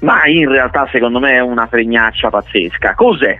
ma in realtà secondo me è una fregnaccia pazzesca. Cos'è?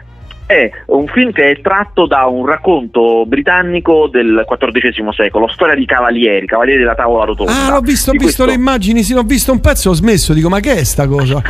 È un film che è tratto da un racconto britannico del XIV secolo, storia di cavalieri, cavalieri della tavola rotonda. Ah, l'ho visto, ho visto questo- le immagini, sì, ho visto un pezzo, ho smesso, dico, ma che è sta cosa?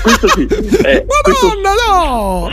questo sì. eh, questo- Madonna, no!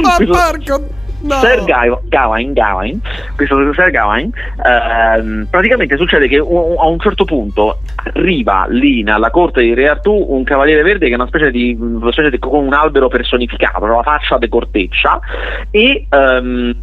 Ma questo- porco... No. Sir Gawain, Gawain, questo Sir Gawain, ehm, praticamente succede che a un certo punto arriva lì nella corte di Re Artù un cavaliere verde che è una specie di, una specie di con un albero personificato, la faccia de corteccia e ehm,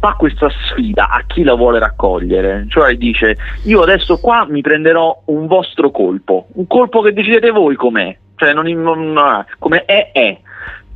fa questa sfida a chi la vuole raccogliere, cioè dice io adesso qua mi prenderò un vostro colpo, un colpo che decidete voi com'è, cioè non, non- come è è.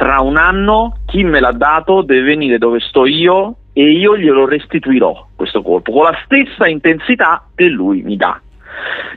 Tra un anno chi me l'ha dato deve venire dove sto io e io glielo restituirò questo colpo con la stessa intensità che lui mi dà.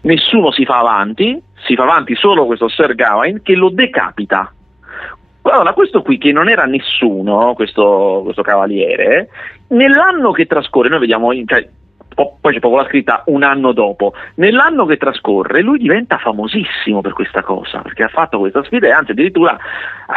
Nessuno si fa avanti, si fa avanti solo questo Sir Gawain che lo decapita. Allora, questo qui che non era nessuno, questo, questo cavaliere, nell'anno che trascorre, noi vediamo, cioè, poi c'è proprio la scritta un anno dopo, nell'anno che trascorre lui diventa famosissimo per questa cosa, perché ha fatto questa sfida e anzi addirittura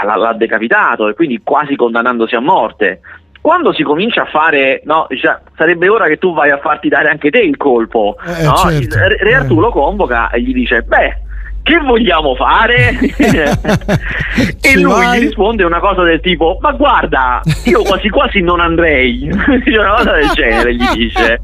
l'ha, decapitato e quindi quasi condannandosi a morte. Quando si comincia a fare, no, dice, sarebbe ora che tu vai a farti dare anche te il colpo, Eh, no? certo. Re Re Artù lo convoca e gli dice, beh, che vogliamo fare? e Ci lui vai? gli risponde una cosa del tipo ma guarda io quasi quasi non andrei una cosa del genere gli dice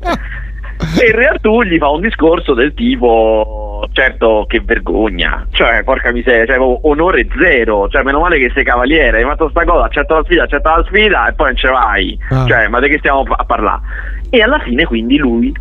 e il re Artù gli fa un discorso del tipo certo che vergogna cioè porca miseria cioè, onore zero cioè meno male che sei cavaliere hai fatto sta cosa accetta la sfida accetta la sfida e poi non ce vai Ah. cioè ma di che stiamo a parlare e alla fine quindi lui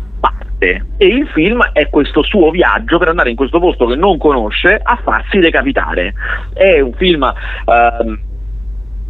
parte e il film è questo suo viaggio per andare in questo posto che non conosce a farsi decapitare. È un film ehm,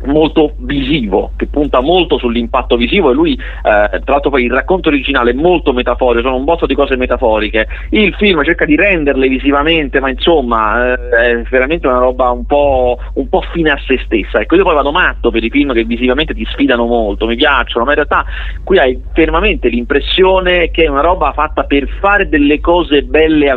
molto visivo, che punta molto sull'impatto visivo e lui, eh, tra l'altro poi il racconto originale è molto metaforico, sono un botto di cose metaforiche, il film cerca di renderle visivamente, ma insomma eh, è veramente una roba un po', un po' fine a se stessa, ecco io poi vado matto per i film che visivamente ti sfidano molto, mi piacciono, ma in realtà qui hai fermamente l'impressione che è una roba fatta per fare delle cose belle a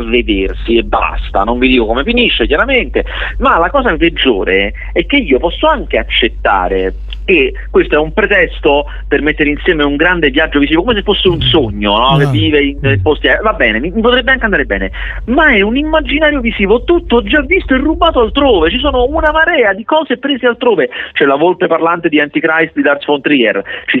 vedersi e basta, non vi dico come finisce chiaramente, ma la cosa peggiore è che io posso anche accettare accettare che questo è un pretesto per mettere insieme un grande viaggio visivo, come se fosse un sogno, no? che Ah. vive in in posti. eh, Va bene, mi, mi potrebbe anche andare bene, ma è un immaginario visivo tutto già visto e rubato altrove. Ci sono una marea di cose prese altrove. C'è la volpe parlante di Antichrist di Lars von Trier, ci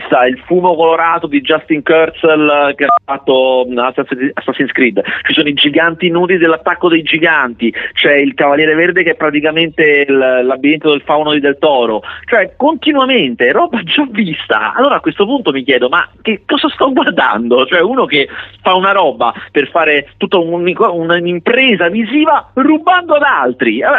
sta il fumo colorato di Justin Kurzel eh, che ha fatto mm, Assassin's Assassin's Creed, ci sono i giganti nudi dell'attacco dei giganti, c'è il Cavaliere Verde che è praticamente il labirinto del fauno di Del Toro, cioè continuamente roba già vista. Allora a questo punto mi chiedo, ma che cosa sto guardando? Cioè uno che fa una roba per fare tutta un- un'impresa visiva rubando ad altri, Vabbè,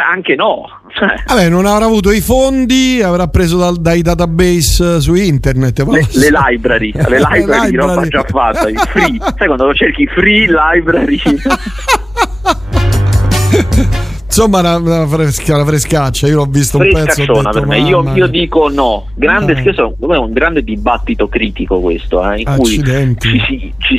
anche no. Cioè, Vabbè, non avrà avuto i fondi, avrà preso dal- dai database eh, su internet. le, lo le library, le library di roba library. già fatta, i free. Sai quando cerchi free library? Insomma, una, una fresca- una frescaccia. Io l'ho visto un pezzo. detto, per me. Io, io dico no. Grande, me è un grande dibattito critico questo, eh, in cui Accidenti. ci si, ci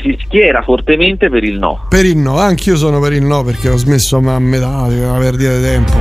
si schiera fortemente per il no. Per il no, anch'io sono per il no perché ho smesso a metà, una perdita di tempo.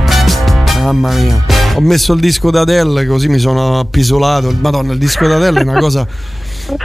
Mamma mia. Ho messo il disco d'Adele così mi sono appisolato. Madonna, il disco d'Adele è una cosa.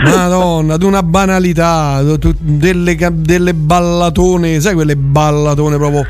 Madonna, di una banalità, delle, delle ballatone, sai quelle ballatone proprio.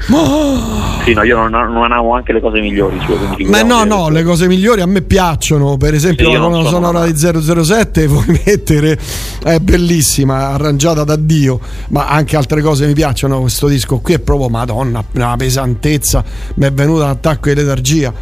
Sì, no, io non, non amo anche le cose migliori quindi Ma no, no, le cose migliori a me piacciono. Per esempio, Sì, la colonna sono sonora di 007 puoi mettere, è bellissima, arrangiata da Dio. Ma anche altre cose mi piacciono. Questo disco qui è proprio Madonna, una pesantezza. Mi è venuta un attacco di letargia.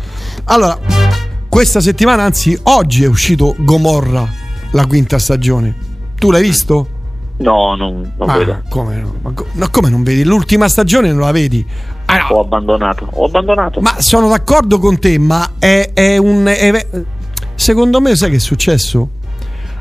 Allora, questa settimana, anzi, oggi è uscito Gomorra, la quinta stagione. Tu l'hai visto? No, non, non Ah, vedo. Come no? Ma co- no, come non vedi? L'ultima stagione non la vedi? Ah, Ho abbandonato. Ho abbandonato. Ma sono d'accordo con te, ma è, è un. è- secondo me, sai che è successo?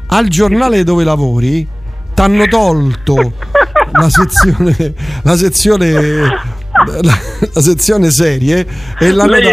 Al giornale dove lavori t'hanno tolto la sezione. La sezione. La, la sezione serie e l'hanno, da-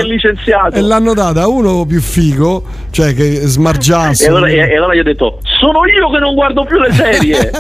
e l'hanno data a uno più figo, cioè che smargiasse. E allora, e- allora io ho detto: Sono io che non guardo più le serie.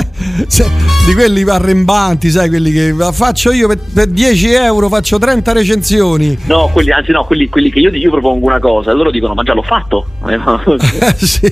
Se- di quelli arrembanti, sai, quelli che "Ma faccio io per, per 10 euro, faccio 30 recensioni. no, quelli, anzi, no, quelli, quelli che io, io propongo una cosa, e loro dicono: Ma già l'ho fatto. Sì.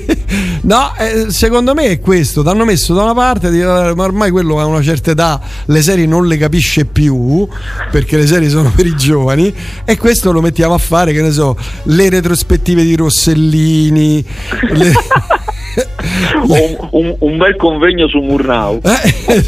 No, eh, secondo me è questo. T'hanno messo da una parte, eh, ma ormai quello a una certa età le serie non le capisce più perché le serie sono per i giovani. E questo lo mettiamo a fare, che ne so, le retrospettive di Rossellini. le- un, un- un bel convegno su Murnau. Eh,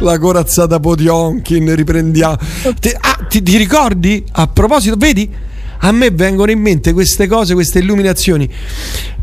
La corazzata Potionkin, riprendiamo. Ti, ah, ti- ti ricordi? A proposito, vedi? A me vengono in mente queste cose, queste illuminazioni.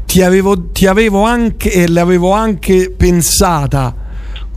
Ti avevo, ti avevo anche, e l'avevo anche pensata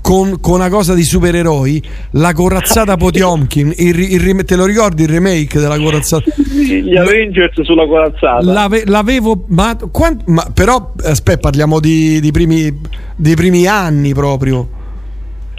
con, con una cosa di supereroi. La corazzata Potionkin. Il, il te lo ricordi il remake della corazzata? Gli Avengers sulla corazzata. L'ave- l'avevo. Ma, quan- ma però, aspetta, parliamo di, di primi, dei primi anni proprio.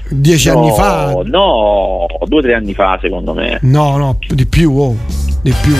Dieci No, anni fa. No, due o tre anni fa, secondo me. No, no, di più, oh, di più.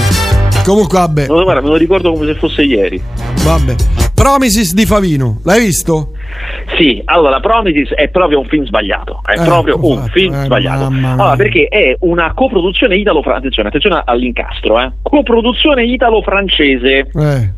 Comunque, vabbè, No, guarda, me lo ricordo come se fosse ieri. vabbè. Promises di Favino, l'hai visto? Sì, allora Promises è proprio un film sbagliato, è Eh, proprio un infatti, film eh, sbagliato. Allora, perché è una coproduzione italo-francese, attenzione, attenzione all'incastro, eh. Coproduzione italo-francese Eh.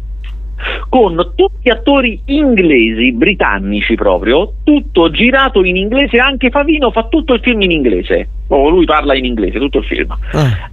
Con tutti attori inglesi, britannici proprio, tutto girato in inglese, anche Favino fa tutto il film in inglese. Oh, lui parla in inglese, tutto il film.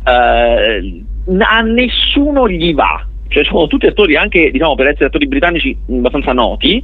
Eh, a nessuno gli va. Cioè, sono tutti attori, anche diciamo, per essere attori britannici abbastanza noti,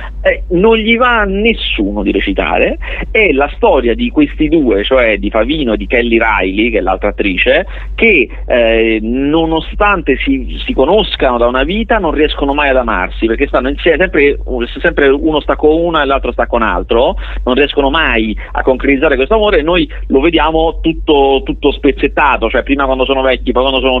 eh, non gli va a nessuno di recitare. È la storia di questi due, cioè di Favino e di Kelly Riley, che è l'altra attrice, che eh, nonostante si, si conoscano da una vita, non riescono mai ad amarsi perché stanno insieme, sempre, sempre uno sta con una e l'altro sta con altro, non riescono mai a concretizzare questo amore e noi lo vediamo tutto, tutto spezzettato, cioè prima quando sono vecchi, poi quando sono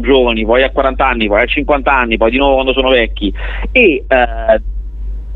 giovani, poi a 40 anni, poi a 50 anni, poi di nuovo quando sono vecchi. E eh,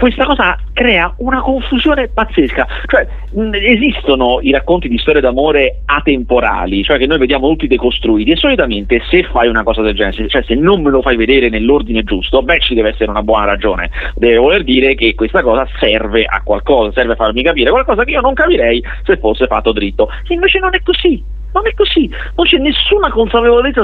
questa cosa crea una confusione pazzesca. Cioè, mh, esistono i racconti di storie d'amore atemporali, cioè che noi vediamo tutti decostruiti, e solitamente se fai una cosa del genere, cioè se non me lo fai vedere nell'ordine giusto, beh ci deve essere una buona ragione. Deve voler dire che questa cosa serve a qualcosa, serve a farmi capire qualcosa che io non capirei se fosse fatto dritto. Invece non è così. Non è così, non c'è nessuna consapevolezza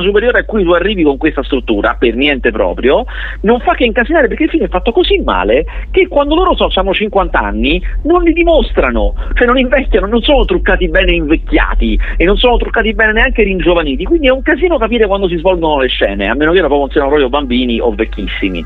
superiore a cui tu arrivi con questa struttura, per niente proprio, non fa che incasinare perché il film è fatto così male che quando loro so, hanno 50 anni non li dimostrano, cioè non invecchiano, non sono truccati bene invecchiati e non sono truccati bene neanche ringiovaniti, quindi è un casino capire quando si svolgono le scene, a meno che non siano proprio bambini o vecchissimi.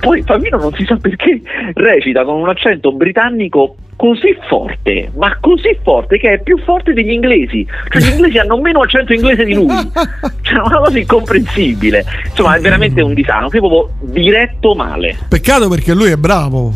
Poi Favino non si sa perché recita con un accento britannico così forte, ma così forte che è più forte degli inglesi. Cioè gli inglesi hanno meno accento inglese di lui. Cioè, una cosa incomprensibile. Insomma, è veramente un disano, è proprio diretto male. Peccato perché lui è bravo.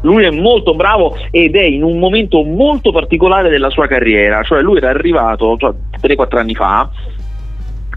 Lui è molto bravo ed è in un momento molto particolare della sua carriera, cioè lui era arrivato cioè, 3-4 anni fa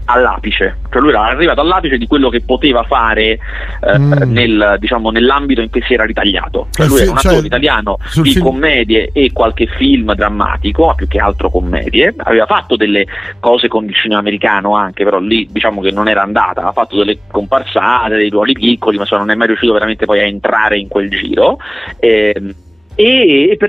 all'apice, cioè lui era arrivato all'apice di quello che poteva fare eh, nel, diciamo, nell'ambito in cui si era ritagliato. Cioè, Eh, lui era un cioè, attore italiano di film- commedie e qualche film drammatico, ma più che altro commedie. Aveva fatto delle cose con il cinema americano anche, però lì diciamo che non era andata, ha fatto delle comparsate, dei ruoli piccoli, ma insomma, non è mai riuscito veramente poi a entrare in quel giro. Ehm, e, e per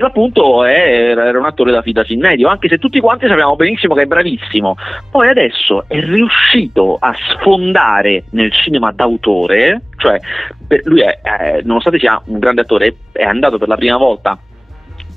l'appunto è- era un attore da fidarsi in medio, anche se tutti quanti sappiamo benissimo che è bravissimo. Poi adesso è riuscito a sfondare nel cinema d'autore, cioè per- lui è, eh, nonostante sia un grande attore, è andato per la prima volta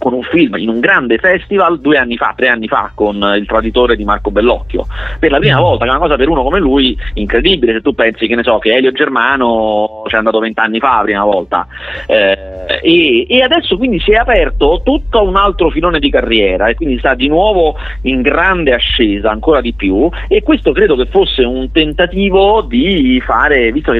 con un film in un grande festival due anni fa, tre anni fa, con Il traditore di Marco Bellocchio. Per la prima volta, che è una cosa per uno come lui incredibile, se tu pensi che ne so, che Elio Germano ci è andato vent'anni fa la prima volta. Eh, e, e adesso quindi si è aperto tutto un altro filone di carriera e quindi sta di nuovo in grande ascesa, ancora di più, e questo credo che fosse un tentativo di fare, visto che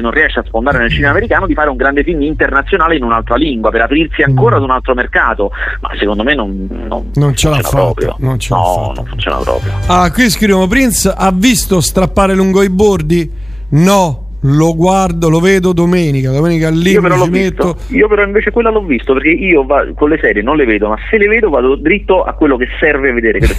non riesce a sfondare nel cinema americano, di fare un grande film internazionale in un'altra lingua, per aprirsi ancora ad un altro mercato, ma secondo me non, non, Non ce l'ha proprio. Non ce l'ha no, fatta. non funziona proprio. Ah, qui scrivono Prince ha visto strappare lungo i bordi? No, lo guardo, lo vedo domenica. Domenica lì Io però l'ho ci visto, metto. io però invece quella l'ho visto perché io va- con le serie non le vedo, ma se le vedo vado dritto a quello che serve vedere, che è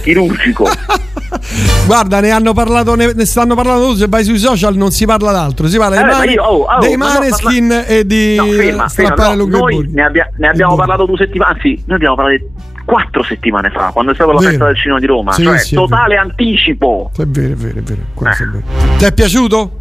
chirurgico. Guarda, ne hanno parlato, ne, ne stanno parlando tutti. Se vai sui social non si parla d'altro, si parla Eh, dei, ma mani- io- oh, oh, dei ma no, maneskin ma- e di No, ferma, ferma, no, noi ne, abbia- ne abbiamo parlato due settimane, anzi, noi abbiamo parlato quattro settimane fa, quando è stata la Vero. festa del cinema di Roma, Sì, cioè sì, totale anticipo. È vero, è vero, è vero. Eh. è vero. Ti è piaciuto?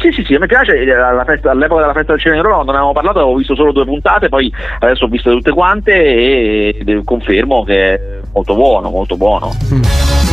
Sì, sì, sì, mi piace, eh, festa- all'epoca della festa del cinema di Roma ne avevamo parlato avevo visto solo due puntate, poi adesso ho visto tutte quante e confermo che è molto buono, molto buono. Mm.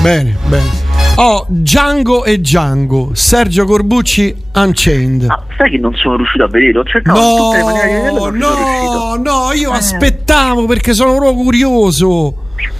Bene, bene. Oh, Django e Django, Sergio Corbucci Unchained. Ah, sai che non sono riuscito a in tutte le maniere di vederlo, No, non no, no, io aspettavo perché sono proprio curioso.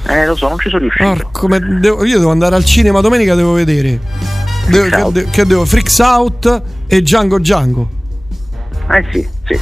Eh, lo so, non ci sono riuscito. Porco, me- devo- io devo andare al cinema domenica, devo vedere. Devo- Freaks che, Out. de- che devo? Freaks Out e Django Django. Eh sì, sì.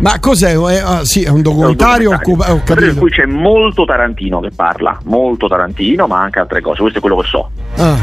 Ma cos'è? È, ah, sì, è un documentario, ho co- ho Per capito. cui c'è molto Tarantino che parla, molto Tarantino, ma anche altre cose, questo è quello che so. Ah,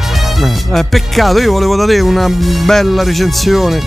eh, eh, peccato, io volevo da te una bella recensione.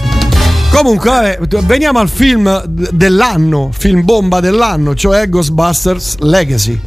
Comunque, vabbè, veniamo al film dell'anno, film bomba dell'anno, cioè Ghostbusters Legacy.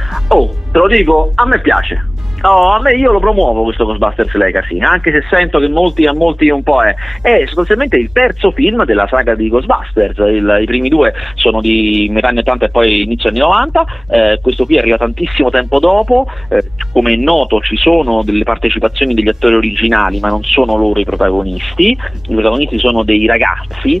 Oh, te lo dico, a me piace. Oh, a me io lo promuovo questo Ghostbusters Legacy, anche se sento che molti, a molti un po' è. È sostanzialmente il terzo film della saga di Ghostbusters. Il- I primi due sono di metà anni 80 e poi inizio anni 90. eh, questo qui arriva tantissimo tempo dopo. eh, come è noto, ci sono delle partecipazioni degli attori originali, ma non sono loro i protagonisti. I protagonisti sono dei ragazzi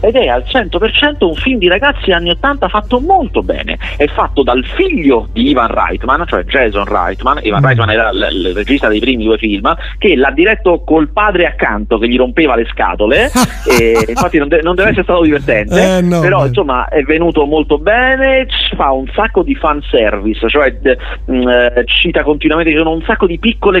ed è al 100% un film di ragazzi anni 80 fatto molto bene. È fatto dal figlio di Ivan Reitman, cioè Jason Reitman. Ivan Reitman era l- il regista dei primi due film, che l'ha diretto col padre accanto che gli rompeva le scatole. e infatti non, de- non deve essere stato divertente, Eh, no, però beh. insomma è venuto molto bene. Fa un sacco di fan service, cioè d- mh, eh, cita continuamente, ci sono un sacco di piccole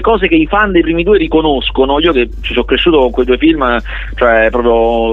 cose che i fan dei primi due riconoscono. Io che ci sono cresciuto con quei due film, cioè proprio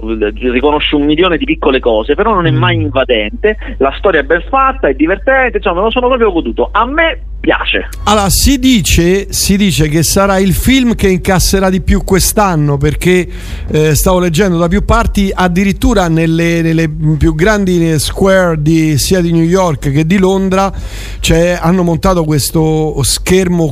riconosci un milione di piccole cose, però non è mai invadente. La storia è ben fatta, è divertente, insomma, me lo sono proprio goduto. A me piace. Allora, si dice, si dice che sarà il film che incasserà di più quest'anno perché eh, stavo leggendo da più parti, addirittura nelle, nelle più grandi square di, sia di New York che di Londra cioè, hanno montato questo schermo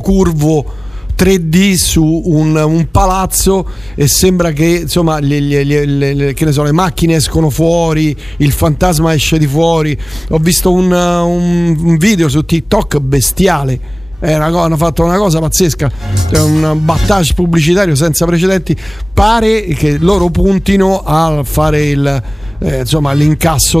curvo 3D su un, un palazzo e sembra che insomma gli- le, le- che so, le macchine escono fuori, il fantasma esce di fuori. Ho visto un- un video su TikTok bestiale. Una co- hanno fatto una cosa pazzesca, è un battage pubblicitario senza precedenti. Pare che loro puntino a fare il, eh, insomma, l'incasso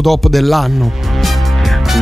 top dell'anno.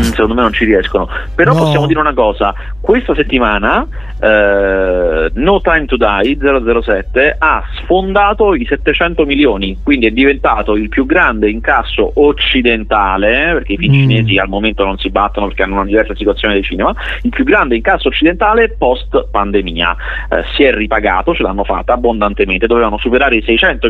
Secondo me non ci riescono. Però No. possiamo dire una cosa: questa settimana eh, No Time to Die 007 ha sfondato i 700 milioni, quindi è diventato il più grande incasso occidentale, perché i film Mm. cinesi al momento non si battono perché hanno una diversa situazione di cinema, il più grande incasso occidentale post pandemia. Eh, si è ripagato, ce l'hanno fatta abbondantemente, dovevano superare i 600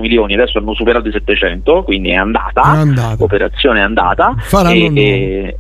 milioni, adesso hanno superato i 700, quindi è andata, È andata. l'operazione è andata. Faranno e-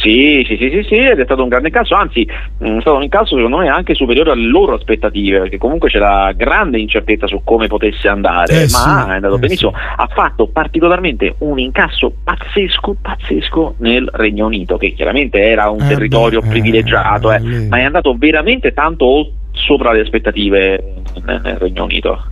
sì, sì, sì, sì, sì, ed è stato un grande incasso, anzi mh, è stato un incasso secondo me anche superiore alle loro aspettative, perché comunque c'era grande incertezza su come potesse andare, Eh, ma sì, è andato eh, benissimo. Ha fatto particolarmente un incasso pazzesco, pazzesco nel Regno Unito, che chiaramente era un Eh, territorio beh, eh, privilegiato, eh, lì. ma è andato veramente tanto sopra le aspettative nel, Regno Unito.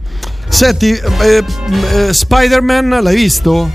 Senti, eh, eh, Spider-Man l'hai visto?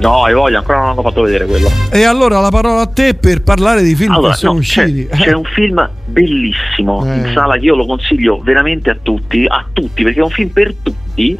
No, hai voglia, ancora non hanno fatto vedere quello. E allora la parola a te per parlare di film Allora, che sono no, c'è, usciti. c'è un film bellissimo Eh. in sala che io lo consiglio veramente a tutti, a tutti, perché è un film per tutti,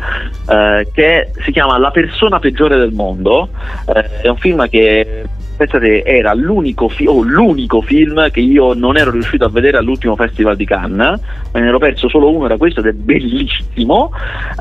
eh, che si chiama La persona peggiore del mondo. Eh, è un film che pensate era l'unico, fi- o l'unico film che io non ero riuscito a vedere all'ultimo festival di Cannes, me ne ero perso solo uno, era questo ed è bellissimo.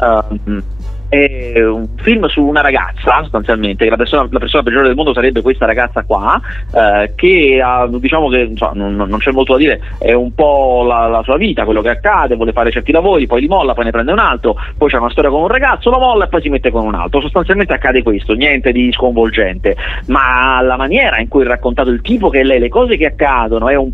Ehm, è un film su una ragazza sostanzialmente, la persona, la persona peggiore del mondo sarebbe questa ragazza qua, eh, che ha, diciamo che insomma, non, non c'è molto da dire, è un po' la, la sua vita, quello che accade, vuole fare certi lavori, poi li molla, poi ne prende un altro, poi c'è una storia con un ragazzo, lo molla e poi si mette con un altro, sostanzialmente accade questo, niente di sconvolgente, ma la maniera in cui è raccontato il tipo che lei, le cose che accadono è un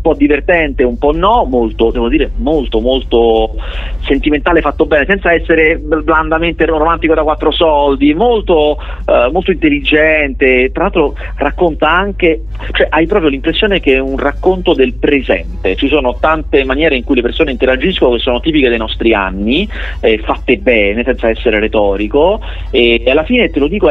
po' divertente, un po' no, molto, devo dire, molto molto sentimentale fatto bene, senza essere blandamente romantico da quattro soldi, molto, eh, molto intelligente, tra l'altro racconta anche, cioè hai proprio l'impressione che è un racconto del presente, ci sono tante maniere in cui le persone interagiscono che sono tipiche dei nostri anni, eh, fatte bene, senza essere retorico, e alla fine te lo dico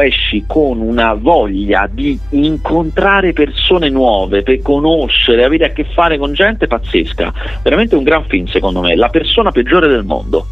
esci con una voglia di incontrare persone nuove, per conoscere, avere a che fare con gente pazzesca, veramente un gran film secondo me, la persona peggiore del mondo.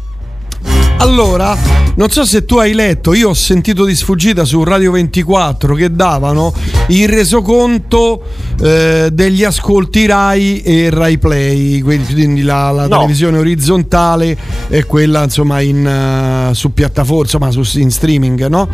Allora, non so se tu hai letto, io ho sentito di sfuggita su Radio 24 che davano il resoconto eh, degli ascolti Rai e Rai Play, quindi la, la No. televisione orizzontale e quella insomma in, eh, su piattaforma, insomma su, in streaming, no?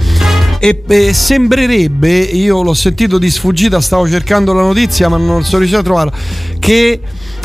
E eh, sembrerebbe, io l'ho sentito di sfuggita, stavo cercando la notizia ma non sono riuscito a trovarla, che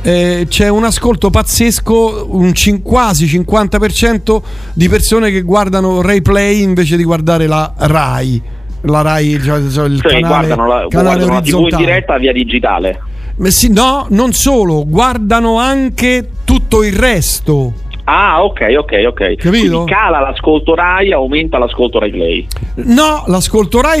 eh, c'è un ascolto pazzesco, un cin- quasi 50% di persone che guardano Rai Play invece di guardare la Rai. La Rai, cioè, cioè il Cioè, canale, guardano la, canale guardano la TV in diretta via digitale. Ma sì, no, non solo, guardano anche tutto il resto. Ah, ok, ok, ok. Capito? Quindi cala l'ascolto Rai, aumenta l'ascolto Rai Play. No, l'ascolto Rai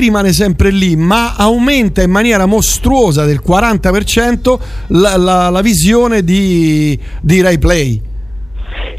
rimane sempre lì, ma aumenta in maniera mostruosa del 40% la, la- la visione di, di Rai Play.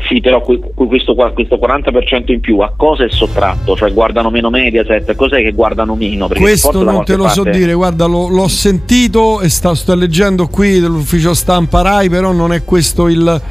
Sì, però que- que- questo, questo 40% in più a cosa è sottratto? Cioè guardano meno Mediaset, cos'è che guardano meno? Perché Questo non te lo qualche so parte- dire, guarda, lo- l'ho sentito e sta- sto leggendo qui dell'ufficio stampa Rai, però non è questo il...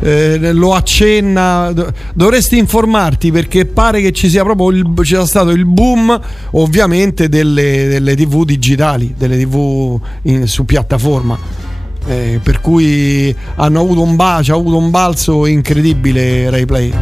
eh, lo accenna, Do- dovresti informarti perché pare che ci sia proprio il, ci sia stato il boom ovviamente delle, delle tv digitali, delle tv in- su piattaforma. Eh, per cui hanno avuto un bacio, ha avuto un balzo incredibile Rai Play.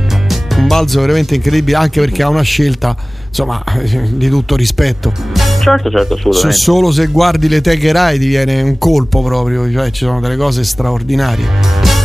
Un balzo veramente incredibile, anche perché ha una scelta, insomma, di tutto rispetto. Certo, certo, So- assolutamente. solo se guardi le teche Rai ti viene un colpo proprio, cioè ci sono delle cose straordinarie.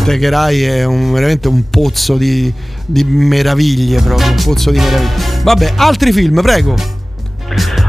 Teche Rai è un- veramente un pozzo di, di meraviglie, proprio un pozzo di meraviglie. Vabbè, altri film, prego.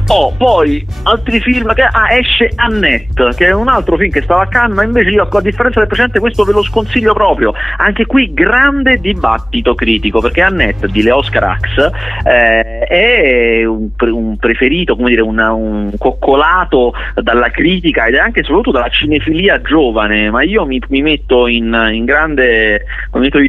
Oh, poi altri film che ah, esce Annette, che è un altro film che stava a Cannes, ma invece io a differenza del precedente questo ve lo sconsiglio proprio. Anche qui grande dibattito critico, perché Annette di Leo Scarax eh, è un, un preferito, come dire, una- un coccolato dalla critica ed è anche e soprattutto dalla cinefilia giovane, ma io mi, mi metto in, in grande mi metto di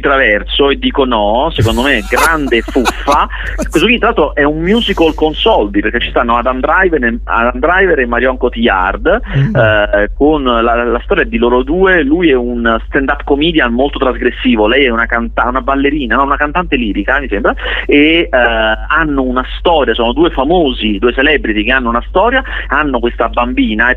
traverso e dico no, secondo me è grande fuffa. Questo qui tra l'altro è un musical con soldi, perché ci stanno Adam Driver Adam Driver e Marion Cotillard, eh, con la, la storia di loro due, lui è un stand-up comedian molto trasgressivo, lei è una, canta- una ballerina, no, una cantante lirica mi sembra, e eh, hanno una storia, sono due famosi, due celebrity che hanno una storia, hanno questa bambina e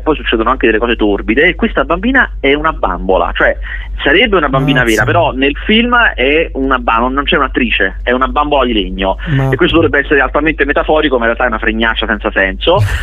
poi succedono anche delle cose torbide e questa bambina è una bambola, cioè sarebbe una bambina Mazza. vera, però nel film è una bambola, non c'è un'attrice, è una bambola di legno Ma- e questo dovrebbe essere altamente metaforico, ma in realtà è una fregnaccia senza senso.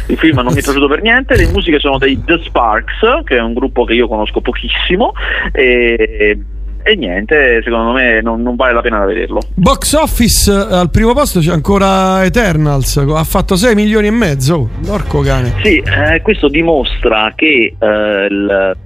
Il film non mi è piaciuto per niente, le musiche sono dei The Sparks, che è un gruppo che io conosco pochissimo e, e niente, secondo me non, non vale la pena da vederlo. Box Office eh, al primo posto c'è ancora Eternals, ha fatto 6 milioni e mezzo. Porco cane. Sì, eh, questo dimostra che eh, il-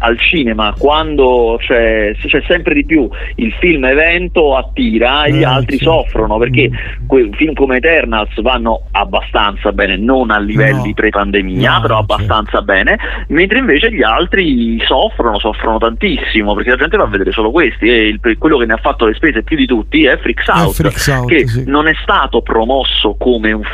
al cinema quando c'è, c'è sempre di più il film evento attira e gli Eh, altri sì. soffrono perché quei film come Eternals vanno abbastanza bene, non a livelli No. pre-pandemia, No, però abbastanza bene, mentre invece gli altri soffrono, soffrono tantissimo perché la gente va a vedere solo questi e il- quello che ne ha fatto le spese più di tutti è Freaks È Out, Freaks Out, che sì. non è stato promosso come un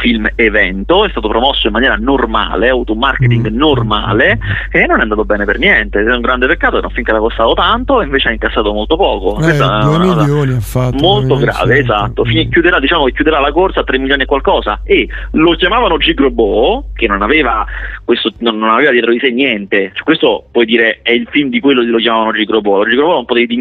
film evento, è stato promosso in maniera normale, ha avuto un marketing Mm. normale e non è andato bene per niente. Un grande peccato che non finché l'ha costato tanto e invece ha incassato molto poco. Eh, Questa è 2 una milioni ha fatto. Molto grave, esatto. Fini- chiuderà, diciamo che chiuderà la corsa a 3 milioni e qualcosa. E lo chiamavano Gigrobot, che non aveva questo, non, non aveva dietro di sé niente. Su questo puoi dire è il film di quello che lo chiamavano Gigrobot. Lo Gigrobot non potevi dire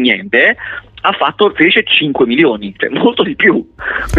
niente. Ha fatto fece 5 milioni, cioè molto di più.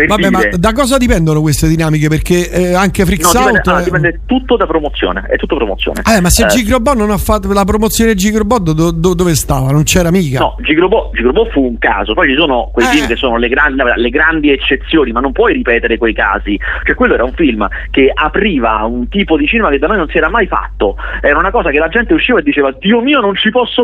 Vabbè, ma dire. da cosa dipendono queste dinamiche? Perché eh, anche Freaks No, dipende, Out. ah, eh, dipende tutto da promozione, è tutto promozione. Eh, ma se Eh, Gigrobot non ha fatto la promozione Gigrobot, do- do- dove stava? Non c'era mica. No, Gigrobot, Gigrobot fu un caso, poi ci sono quei Eh. film che sono le grandi, le grandi eccezioni, ma non puoi ripetere quei casi. Cioè, quello era un film che apriva un tipo di cinema che da noi non si era mai fatto. Era una cosa che la gente usciva e diceva: Dio mio, non ci posso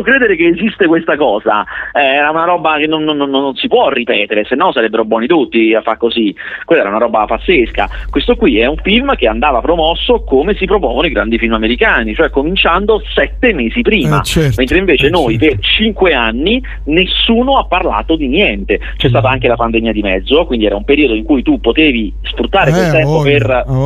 credere che esiste questa cosa. Eh, era una roba che non, non- non- non si può ripetere, se no sarebbero buoni tutti a far così. Quella era una roba pazzesca. Questo qui è un film che andava promosso come si promuovono i grandi film americani, cioè cominciando sette mesi prima. Eh, certo. Mentre invece Eh, noi per cinque anni nessuno ha parlato di niente. C'è stata anche la pandemia di mezzo, quindi era un periodo in cui tu potevi sfruttare quel Eh, tempo voglia, per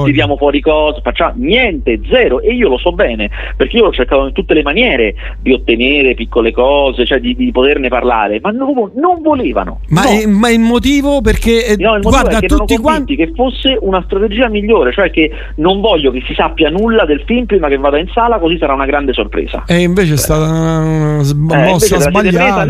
tiriamo fuori cose, facciamo niente, zero. E io lo so bene, perché io ho cercato in tutte le maniere di ottenere piccole cose, cioè di, di poterne parlare, ma non, non volevano. Ma, No. è- ma il motivo perché eh, No, il motivo guarda tutti quanti che fosse una strategia migliore, cioè che non voglio che si sappia nulla del film prima che vada in sala, così sarà una grande sorpresa. e invece è stata una Eh, mossa siete sbagliata.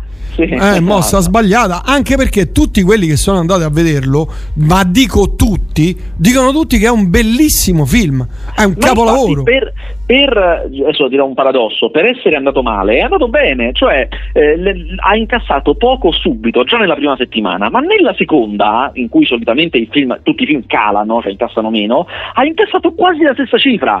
Sì, Eh, esatto. mossa sbagliata, anche perché tutti quelli che sono andati a vederlo, ma dico tutti, dicono tutti che è un bellissimo film, è un Ma capolavoro. Per, per- adesso dirò un paradosso, per essere andato male è andato bene, cioè eh, le- ha incassato poco subito, già nella prima settimana, ma nella seconda, in cui solitamente i film, tutti i film calano, cioè incassano meno, ha incassato quasi la stessa cifra.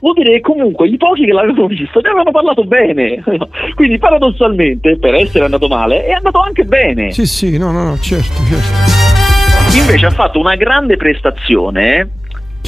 Vuol dire che comunque i pochi che l'avevano visto ne avevano parlato bene. Quindi paradossalmente, per essere andato male, è andato anche bene. Sì, sì, no, no, no, certo, certo. Invece ha fatto una grande prestazione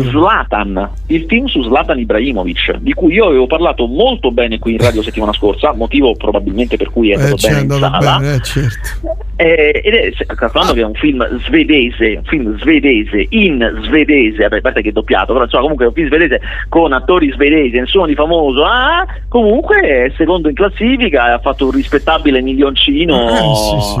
Zlatan, il film su Zlatan Ibrahimovic, di cui io avevo parlato molto bene qui in radio settimana scorsa, motivo probabilmente per cui è Eh, andato c'è bene in sala. bene, eh, certo. Eh, ed è calcolando che è un film svedese, un film svedese in svedese, vabbè, a parte che è doppiato, però insomma comunque è un film svedese con attori svedesi, nessuno di famoso, ah, comunque è secondo in classifica, ha fatto un rispettabile milioncino. Eh, sì,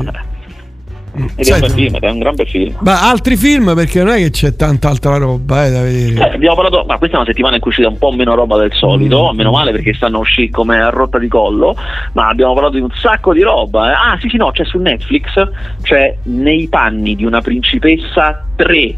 sì. Ed è un bel film, è un gran bel film. Ma altri film perché non è che c'è tanta altra roba eh, da vedere. Eh, abbiamo parlato, ma questa è una settimana in cui è uscita un po' meno roba del solito, a meno male perché stanno uscì come a rotta di collo, ma abbiamo parlato di un sacco di roba. eh. Ah sì sì no, c'è su Netflix, c'è Nei panni di una principessa 3,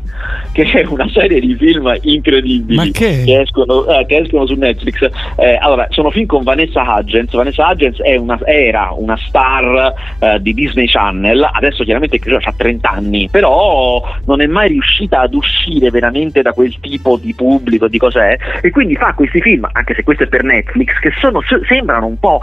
che è una serie di film incredibili Ma che? escono, eh, che escono su Netflix. Eh, allora, sono film con Vanessa Hudgens, Vanessa Hudgens è una- era una star eh, di Disney Channel, adesso chiaramente ha 30 anni, però non è mai riuscita ad uscire veramente da quel tipo di pubblico, di cos'è, e quindi fa questi film, anche se questo è per Netflix, che sono, se- sembrano un po'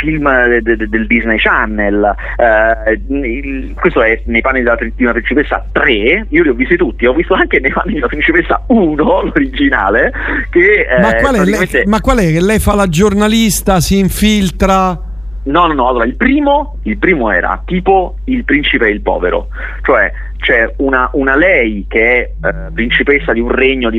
film eh, de- de- del Disney Channel. Eh, questo è Nei panni della di una principessa 3, io li ho visti tutti, ho visto anche Nei panni una principessa 1, l'originale, che eh, ma, qual è, praticamente- lei, ma qual è che lei fa la giornalista, si infiltra? No, no, no, allora il primo, il primo era tipo il principe e il povero, cioè c'è una, una lei che è eh, principessa di un regno di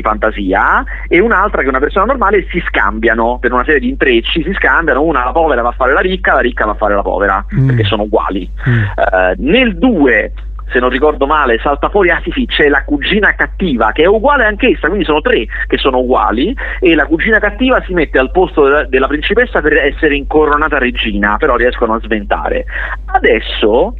fantasia e un'altra che è una persona normale e si scambiano per una serie di intrecci, si scambiano, una la povera va a fare la ricca, la ricca va a fare la povera, Mm. perché sono uguali. Eh, nel 2 se non ricordo male, salta fuori, ah sì sì, c'è la cugina cattiva che è uguale anch'essa, quindi sono tre che sono uguali e la cugina cattiva si mette al posto della, della principessa per essere incoronata regina, però riescono a sventare. Adesso,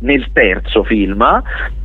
nel terzo film,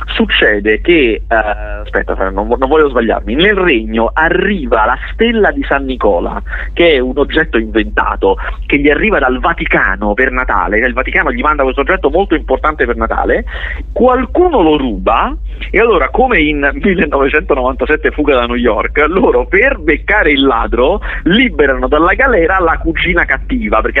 succede che, eh, aspetta, non, non voglio sbagliarmi, nel regno arriva la stella di San Nicola, che è un oggetto inventato, che gli arriva dal Vaticano per Natale, il Vaticano gli manda questo oggetto molto importante per Natale, qualcuno uno lo ruba e allora come in 1997 fuga da New York, loro per beccare il ladro liberano dalla galera la cugina cattiva, perché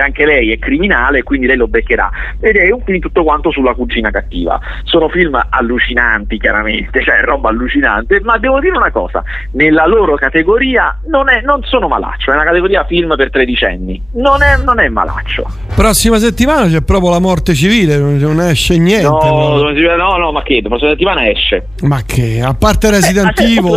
anche lei è criminale e quindi lei lo beccherà. Ed è un film tutto quanto sulla cugina cattiva. Sono film allucinanti chiaramente, cioè roba allucinante, ma devo dire una cosa, nella loro categoria non, è- non sono malaccio, è una categoria film per tredicenni, non è, non è malaccio. Prossima settimana c'è proprio la morte civile, non, esce niente. No, no, no, ma che? La prossima settimana esce. Ma che, a parte Resident Eh, ma certo,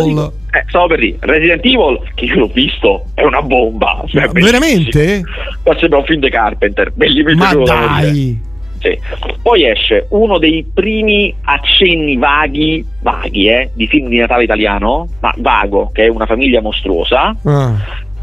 Evil. Eh, stavo per dire, Resident Evil, che io l'ho visto, è una bomba. cioè, veramente? Ma sembra un film di Carpenter, bellissimo. Ma dai! Sì. Poi esce uno dei primi accenni vaghi, vaghi, eh, di film di Natale italiano, ma vago, che è una famiglia mostruosa. Ah.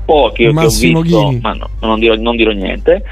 Poi che, che ho Massimo visto, Ghini. ma no, non, dirò, non dirò niente.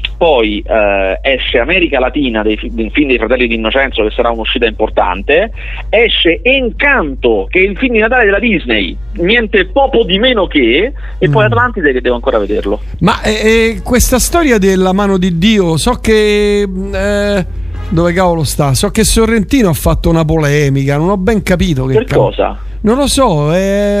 Poi eh, esce America Latina dei, del film dei fratelli di Innocenzo, che sarà un'uscita importante. Esce Encanto, che è il film di Natale della Disney, niente poco di meno che. E Mm. poi Atlantide, che devo ancora vederlo. Ma eh, eh, questa storia della mano di Dio, so che. eh, dove cavolo sta? So che Sorrentino ha fatto una polemica, non ho ben capito che Per cosa? Non lo so, eh,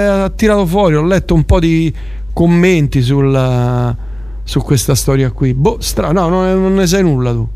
ha tirato fuori, ho letto un po' di commenti sul, su questa storia qui. Boh, strano, no, non, non ne sai nulla tu.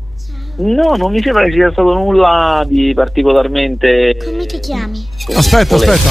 No, non mi sembra che sia stato nulla di particolarmente. Come ti chiami? Aspetta, polemico. aspetta.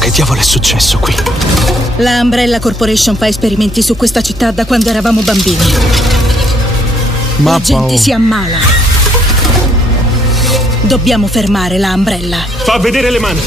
Che diavolo è successo qui? La Umbrella Corporation fa esperimenti su questa città da quando eravamo bambini. La Mappa, gente oh. si ammala. Dobbiamo fermare la Umbrella. Fa vedere le mani.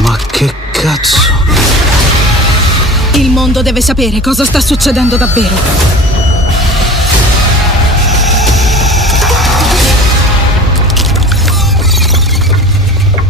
Ma che cazzo? Il mondo deve sapere cosa sta succedendo davvero.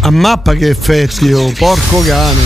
A mappa che effetti, oh, porco cane.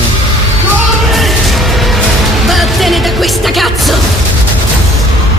Vattene da questa cazzo!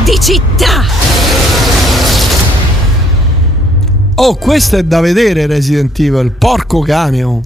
Di città! Oh, questo è da vedere Resident Evil, porco cane. oh.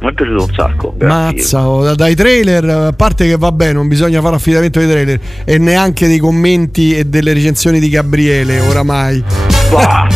Mi è piaciuto un sacco. Mazza, oh, da- dai trailer, a parte che vabbè, non bisogna fare affidamento ai trailer e neanche dei commenti e delle recensioni di Gabriele, oramai. Bah.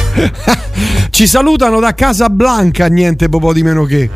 Ci salutano da Casablanca, niente po' di meno che.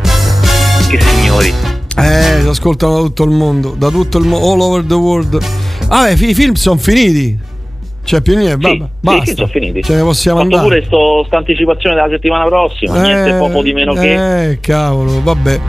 Che signori. Eh, ci ascoltano da tutto il mondo, da tutto il mondo, all over the world. Vabbè, fi- i film sono finiti. C'è più niente, Sì, vabbè, basta. sì, sono finiti. Ce ne possiamo fatto andare. pure sto, sta anticipazione della settimana prossima, niente poco di meno che. Eh, cavolo, vabbè.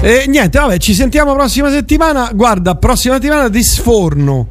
E niente, vabbè, ci sentiamo prossima settimana. Guarda, prossima settimana ti sforno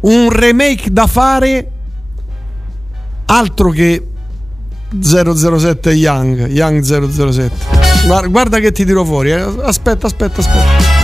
un remake da fare altro che 007 Young, Young 007. Guarda, guarda che ti tiro fuori. eh. Aspetta, aspetta, aspetta.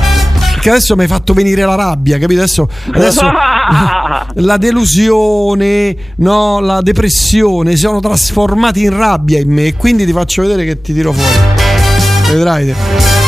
Perché adesso mi hai fatto venire la rabbia, capito? Adesso, adesso la delusione, no, la depressione si sono trasformati in rabbia in me e quindi ti faccio vedere che ti tiro fuori. Vedrai te.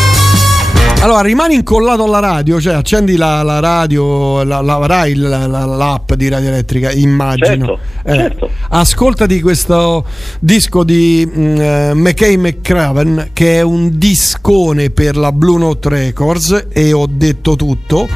Allora, rimani incollato alla radio, cioè accendi la, la radio, la, la Rai, la- la- l'app di Radio Elettrica, immagino. Certo, certo. Ascoltati questo disco di mm, eh, McKay McCraven, che è un discone per la Blue Note Records, e ho detto tutto.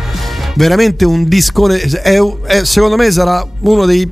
Veramente un discone. è- è- secondo me sarà uno dei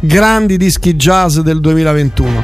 grandi dischi jazz del 2021.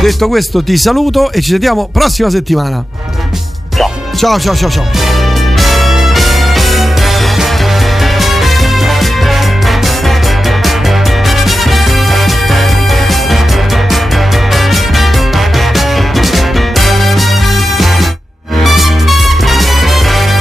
Detto questo, ti saluto e ci sentiamo prossima settimana. Ciao. Ciao, ciao, ciao.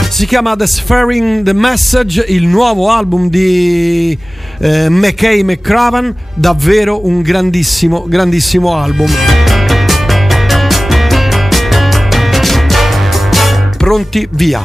Si chiama The Sphering the Message, il nuovo album di eh, McKay McCraven, davvero un grandissimo, grandissimo album. Pronti, via.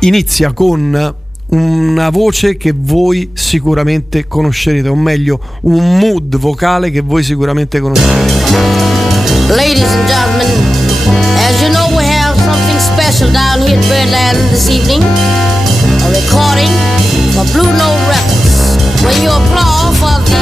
Inizia con una voce che voi sicuramente conoscerete, o meglio, un mood vocale che voi sicuramente conoscerete. Ladies and gentlemen, as you know, we have something special down here at Birdland this evening. A recording for Blue Note Records. When you applaud for the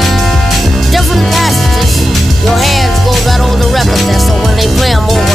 different passages, your hands go right over the records there. So when they play them over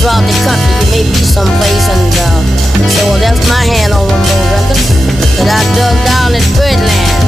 throughout the country, you may be someplace and uh, say, well, that's my hand on one of those records that I dug down at Birdland.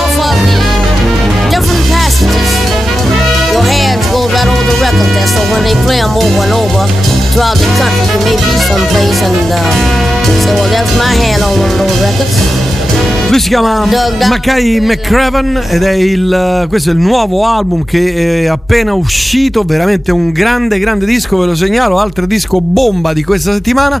Mackay McCraven ed è il, questo è il nuovo album che è appena uscito, veramente un grande, grande disco, ve lo segnalo, altro disco bomba di questa settimana.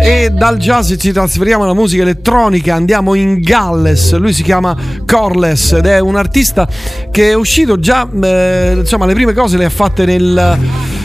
E dal jazz ci trasferiamo alla musica elettronica, andiamo in Galles, lui si chiama Corless ed è un artista che è uscito già, eh, insomma le prime cose le ha fatte nel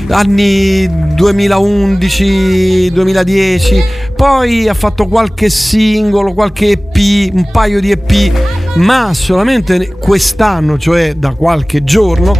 anni 2011-2010, poi ha fatto qualche singolo, qualche EP, un paio di EP, ma solamente quest'anno, cioè da qualche giorno,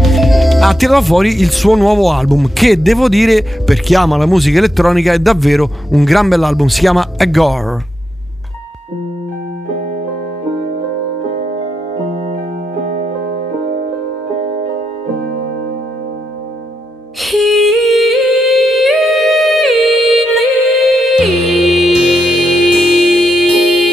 ha tirato fuori il suo nuovo album che devo dire, per chi ama la musica elettronica, è davvero un gran bell'album, si chiama Agor.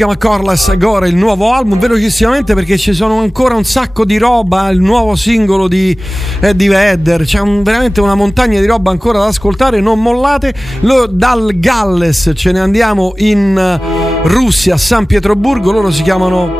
Chiama Corless Agora, il nuovo album, velocissimamente perché ci sono ancora un sacco di roba, il nuovo singolo di Eddie Vedder, c'è un- veramente una montagna di roba ancora da ascoltare, non mollate. Lo- dal Galles ce ne andiamo in eh, Russia, San Pietroburgo, loro si chiamano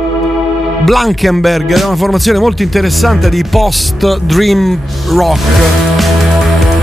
Blankenberg, è una formazione molto interessante di post-dream rock.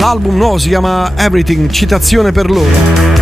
L'album nuovo si chiama Everything, citazione per loro.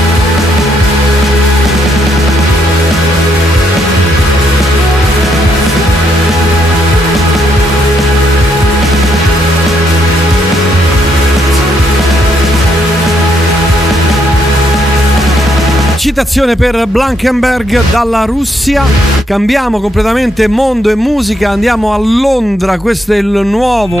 Citazione per Blankenberg dalla Russia. Cambiamo completamente mondo e musica, andiamo a Londra. Questo è il nuovo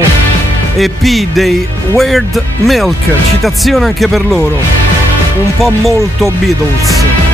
EP dei Weird Milk. Citazione anche per loro. Un po' molto Beatles.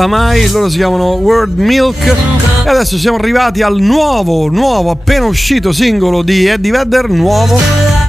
Guasta mai, loro si chiamano World Milk e adesso siamo arrivati al nuovo, nuovo, appena uscito singolo di Eddie Vedder, nuovo.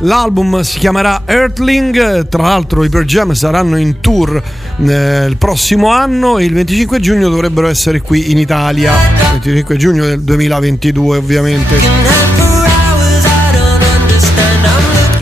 L'album si chiamerà Earthling, tra l'altro i Per Jam saranno in tour eh, il prossimo anno e il 25 giugno dovrebbero essere qui in Italia, 25 giugno del 2022 ovviamente.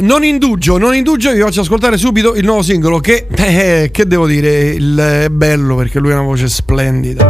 Non indugio, non indugio, vi faccio ascoltare subito il nuovo singolo che, eh, che devo dire, il- è bello perché lui ha una voce splendida.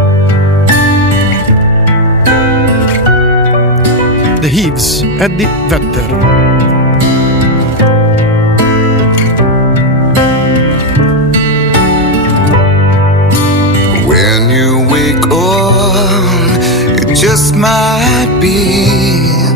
The Heaves, Eddie Vedder. When you wake up, it just might be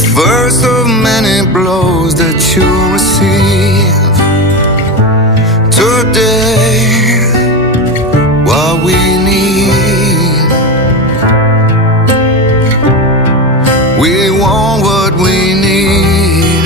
first of many blows that you'll receive. Today, what we need, we want what we need,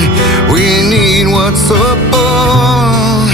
we need what's above.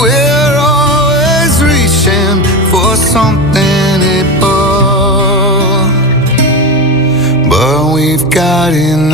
We're always reaching for something above, but we've got enough.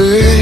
Just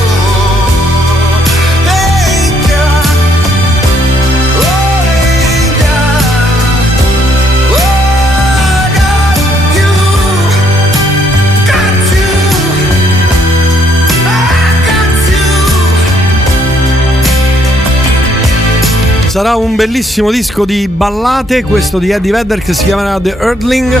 Sarà un bellissimo disco di ballate, questo di Eddie Vedder che si chiamerà The Earthling.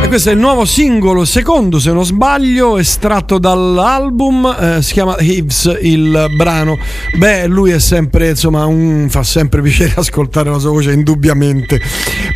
E questo è il nuovo singolo, secondo se non sbaglio, estratto dall'album, eh, si chiama Hives il brano. Beh, lui è sempre, insomma, un, fa sempre piacere ascoltare la sua voce, indubbiamente.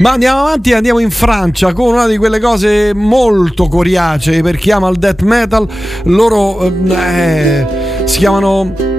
Ma andiamo avanti, andiamo in Francia con una di quelle cose molto coriacee per chi ama il death metal. Loro eh, si chiamano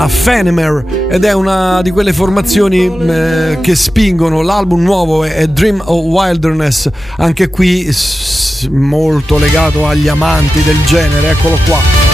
a Fenemer ed è una di quelle formazioni eh, che spingono. L'album nuovo è Dream of Wilderness anche qui s- molto legato agli amanti del genere. Eccolo qua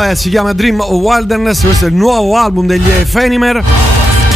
2009 eh, si chiama Dream of Wilderness, questo è il nuovo album degli Fenimer.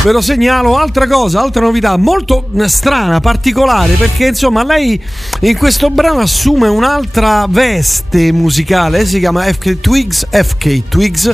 Ve lo segnalo, altra cosa, altra novità molto mm, strana, particolare, perché insomma lei in questo brano assume un'altra veste musicale, si chiama FK Twigs, FK Twigs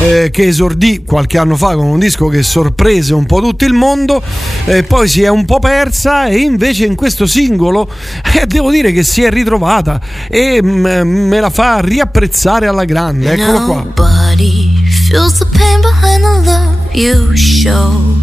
eh, che esordì qualche anno fa con un disco che sorprese un po' tutto il mondo, eh, poi si è un po' persa e invece in questo singolo eh, devo dire che si è ritrovata e mm, me la fa riapprezzare alla grande. Eccolo qua. Nobody feels the pain behind the love you show.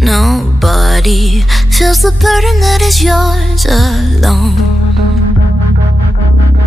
Nobody feels the burden that is yours alone.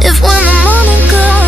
If when the morning comes,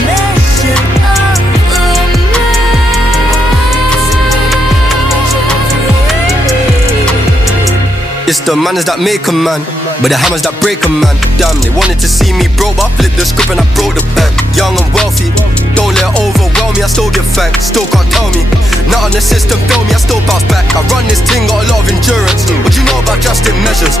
the manners that make a man, but the hammers that break a man. Damn, they wanted to see me broke, but I flipped the script and I broke the bank. Young and wealthy, don't let it overwhelm me. I still give thanks, still can't tell me. Not on the system, fail me, I still bounce back. I run this thing, got a lot of endurance. What you know about drastic measures?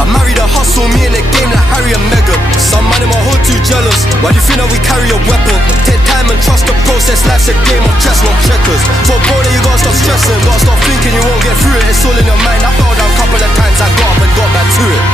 I married a hustle, me in the game like Harry and Meghan. Some man in my hood too jealous. Why do you think that we carry a weapon? Take time and trust the process. Life's a game of chess, not checkers. For bro, that you gotta stop stressing. Gotta stop thinking you won't get through it. It's all in your mind. I fell down a couple of times. I got up and got back to it.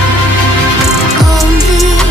Only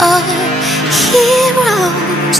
of a hero.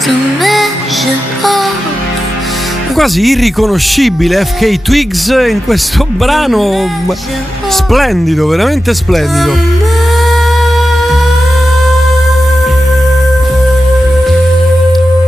The measure of Quasi irriconoscibile FK Twigs in questo brano splendido, veramente splendido.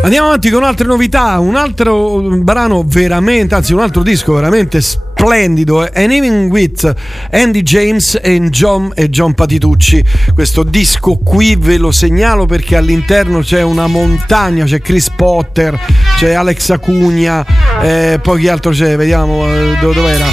Andiamo avanti con altre novità, un altro brano veramente, anzi un altro disco veramente splendido, An Evening with Andy James e John, e John Patitucci. Questo disco qui ve lo segnalo perché all'interno c'è una montagna, c'è Chris Potter, c'è Alex Acugna, eh, poi chi altro c'è, vediamo eh, do- dov'era.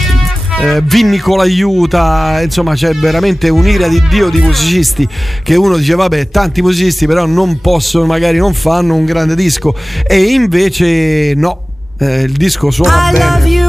Eh, Vinnicola aiuta, insomma c'è veramente un'ira di Dio di musicisti che uno dice vabbè tanti musicisti però non possono, magari non fanno un grande disco e invece no, eh, il disco suona I bene.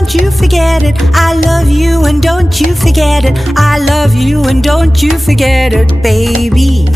Don't you forget it. I love you and don't you forget it. I love you and don't you forget it, baby.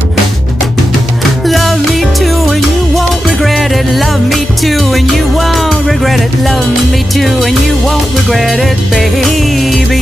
Love me too and you won't regret it. Love me too and you won't regret it. Love me too and you won't regret it, baby.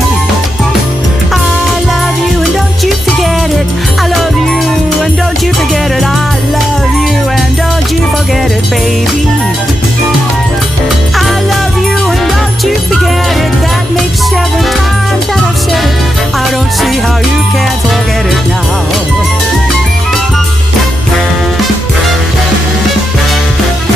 I love you and don't you forget it. I love you and don't you forget it. I love you and don't you forget it, baby.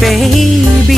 Baby.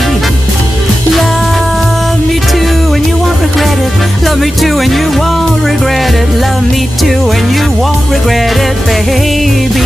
Love me too and you won't regret it. Love me too and you won't regret it. Love me too and you won't regret it, baby.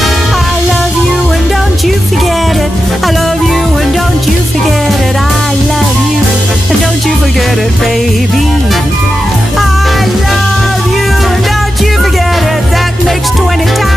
I love you and don't you forget it. I love you and don't you forget it. I love you and don't you forget it, baby. I love you and don't you forget it. That makes 20 times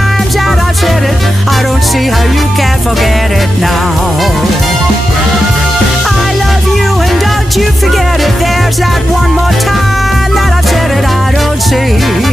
that I've said it. I don't see how you can forget it now. I love you and don't you forget it. There's that one more time that I've said it. I don't see.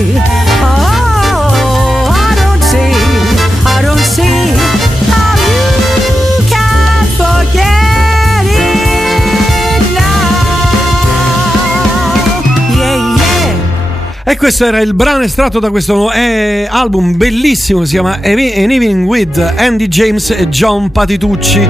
E questo era il brano estratto da questo eh, album bellissimo, si chiama An Evening with Andy James e John Patitucci.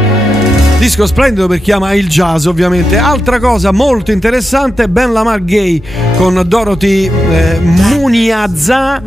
Disco splendido per chi ama il jazz, ovviamente. Altra cosa molto interessante, Ben Lamar Gay con Dorothy eh, Muniazza.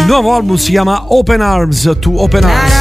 Il nuovo album si chiama Open Arms to Open Arms.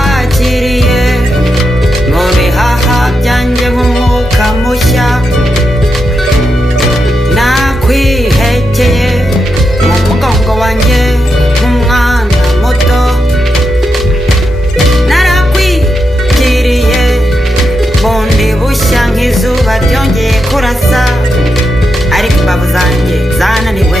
Imbavu zanjye zananiwe.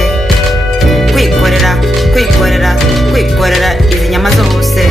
Kwikorera kwikorera kwikorera izi nyama zose.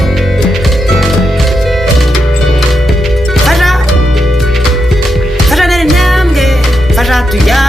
Fasha. Fasha nera intambwe. Fasha tujyane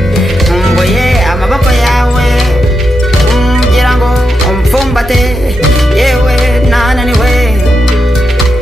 bate Yeah, we, nan anyway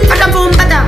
Fata boom bata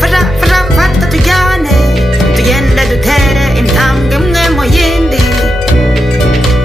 Fata, fata, fata tuyane Tuyende du tere im tangi mge mo yindi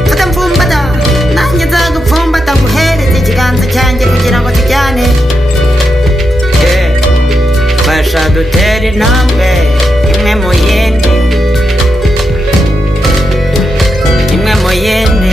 Fata boom bata Nanya zagu boom bata muhere Tijiganza chanje kujira ngo tuyane Yeah Fasha du tere namwe Imwe mo yindi Imwe mo yindi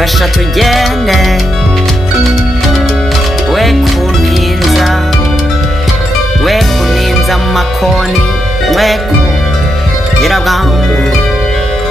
fasha tugende we kuntinza we kuninza. Mu makoni. We ku nyirabwangu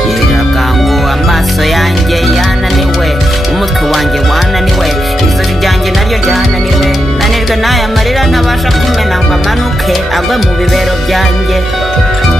nyirabwangu amaso yanjye yananiwe. Umutwe wanjye wananiwe. Izozi ryanjye naryo ryananiwe. Nanirwe n'aya marira ntabasha kumena ngo amanuke agwe mu bibero byanjye.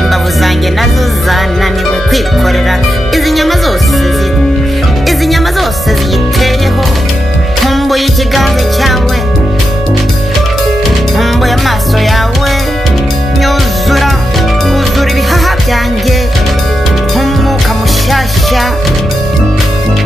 Imbavu zanjye na zo zananiwe. Kwikorera izi nyama zose nkumbuye ikiganza cyawe nkumbuye amaso yawe nyuzura wuzura ibihaha byanjye nk'umwuka mushyashya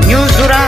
nyuzura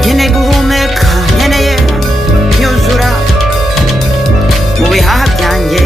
nkeneye guhumeka nkeneye nyuzura mu bihaha byanjye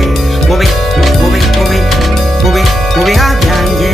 mu bihaha byanjye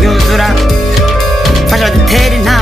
nyuzura fasha dutere intambwe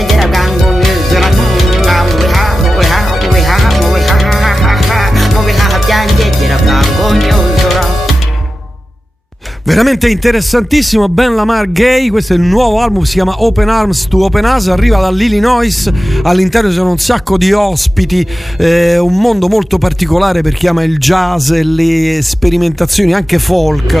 Veramente interessantissimo, Ben Lamar Gay, questo è il nuovo album, si chiama Open Arms to Open Us, arriva dall'Illinois, all'interno ci sono un sacco di ospiti, eh, un mondo molto particolare per chi ama il jazz e le sperimentazioni anche folk,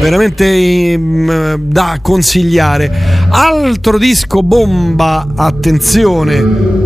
veramente mm, da consigliare. Altro disco bomba, attenzione,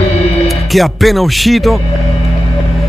che è appena uscito,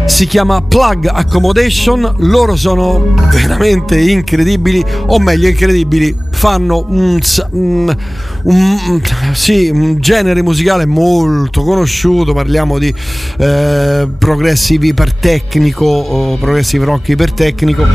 si chiama Plug Accommodation, loro sono veramente incredibili, o meglio incredibili, fanno un, un- un- sì, un genere musicale molto conosciuto, parliamo di eh, progressive ipertecnico progressive rock ipertecnico,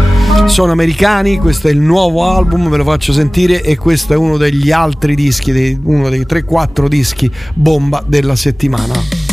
sono americani, questo è il nuovo album, ve lo faccio sentire e questo è uno degli altri dischi, uno dei 3-4 dischi bomba della settimana.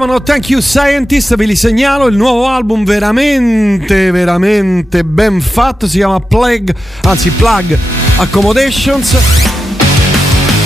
Chiamano Thank You Scientist, ve li segnalo, il nuovo album veramente, veramente ben fatto, si chiama Plague, anzi Plug Accommodations.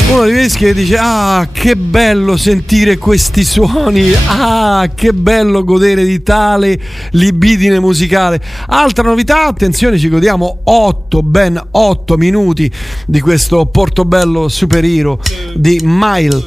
Uno di quei dischi che dice ah che bello sentire questi suoni, ah che bello godere di tale libidine musicale. Altra novità, attenzione ci godiamo 8, ben 8 minuti di questo Portobello Super Hero di Mile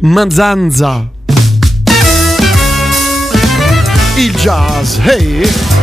Manzanza. Il jazz, hey!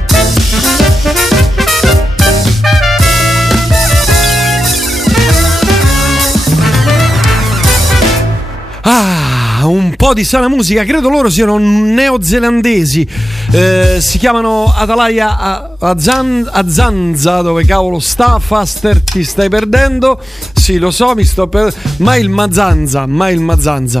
Di sana musica, credo loro siano neozelandesi, Eh, si chiamano Atalaya Azan- Azanza, dove cavolo sta, Faster ti stai perdendo, sì lo so, mi sto per... ma il Mazanza, ma il Mazanza,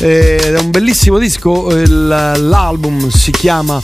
Eh, è un bellissimo disco, il- l'album si chiama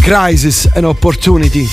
Crisis and Opportunity.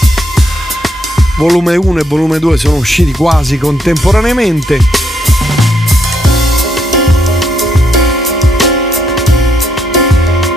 Volume 1 e volume 2 sono usciti quasi contemporaneamente.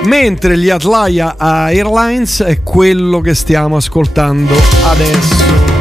Mentre gli Atlaya Airlines è quello che stiamo ascoltando adesso.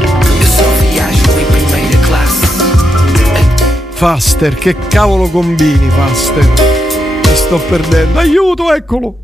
Faster, che cavolo combini, Faster? Mi sto perdendo. Aiuto, eccolo!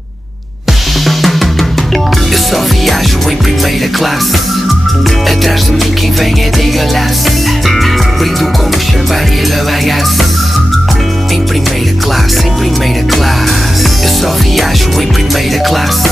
Eu só viajo em primeira classe. Atrás de mim quem vem é de galasse. Brindo como champanhe e la bagasse. Em primeira classe, em primeira classe. Eu só viajo em primeira classe.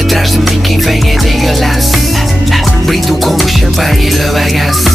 Atrás de mim quem vem é de galasse. Brindo como champanhe e la bagasse.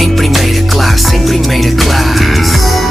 Em primeira classe, em primeira classe.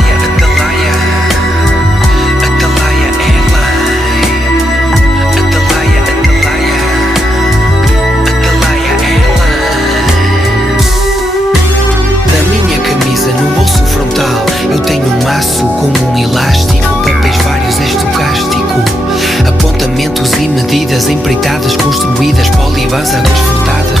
Medidas empreitadas Construídas, polivãs, águas furtadas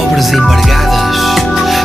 Obras embargadas.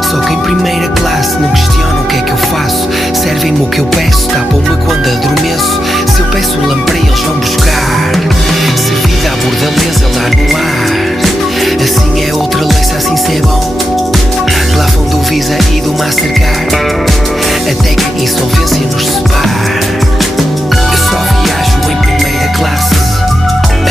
Só que em primeira classe não questiono o que é que eu faço. Servem-me o que eu peço, tapam-me quando adormeço. Se eu peço lamprey eles vão buscar. Servida à bordaleza lá no ar. Assim é outra leça, assim se é bom. Plafond do Visa e do Mastercard. Até que a insolvência nos separe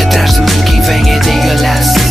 Atrás de mim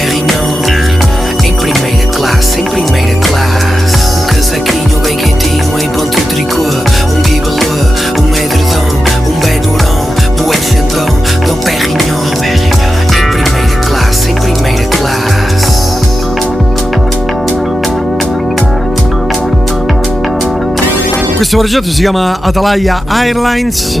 si chiama Atalaya Airlines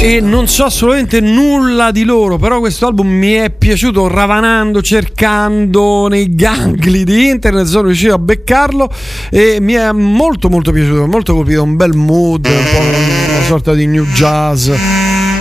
e non so assolutamente nulla di loro, però questo album mi è piaciuto ravanando, cercando nei gangli di internet, sono riuscito a beccarlo e mi è molto molto piaciuto, molto colpito, un bel mood, un po' una sorta di new jazz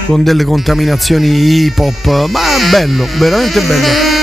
con delle contaminazioni hip hop, ma bello, veramente bello.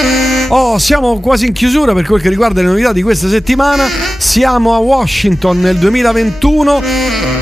Oh, siamo quasi in chiusura per quel che riguarda le novità di questa settimana. Siamo a Washington nel 2021.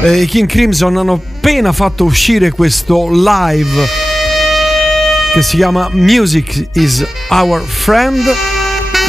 Eh, I King Crimson hanno appena fatto uscire questo live che si chiama Music is Our Friend.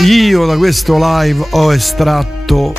Io da questo live ho estratto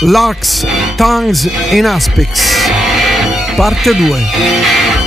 Larks, Tongues in Aspects, parte 2.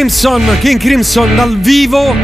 Crimson, King Crimson dal vivo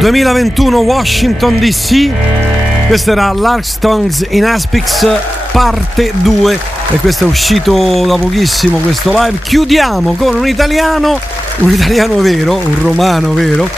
2021 Washington DC. Questo era Larkstones in Aspix parte 2 e questo è uscito da pochissimo questo live. Chiudiamo con un italiano, un italiano vero, un romano vero.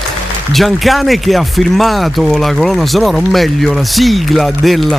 Giancane che ha firmato la colonna sonora, o meglio la sigla della,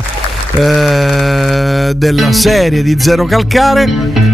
eh, della serie di Zero Calcare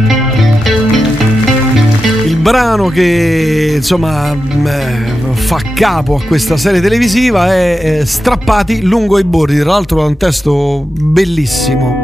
brano che insomma mh, eh, fa capo a questa serie televisiva è eh, Strappati lungo i bordi. Tra l'altro ha un testo bellissimo.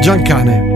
Giancane.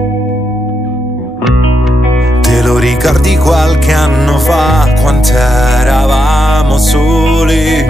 Te lo ricordi qualche anno fa, quando eravamo soli?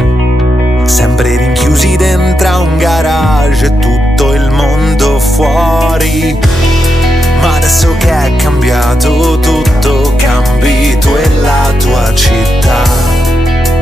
Sempre rinchiusi dentro un garage e tutto il mondo fuori. Ma adesso che è cambiato tutto, tu e la tua città.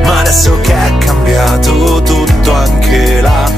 Ma adesso che è cambiato tutto, anche la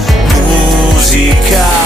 musica.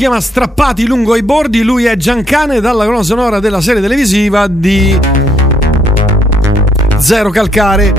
Si chiama Strappati lungo i bordi. Lui è Giancane dalla colonna sonora della serie televisiva di Zero Calcare.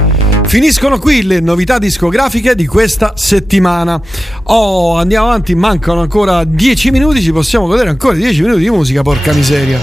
Finiscono qui le novità discografiche di questa settimana. Oh, andiamo avanti, mancano ancora 10 minuti, ci possiamo godere ancora 10 minuti di musica, porca miseria.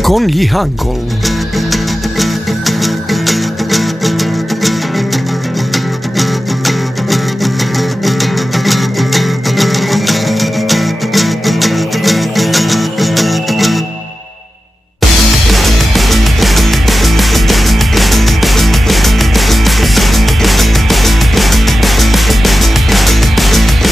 Con gli Uncle.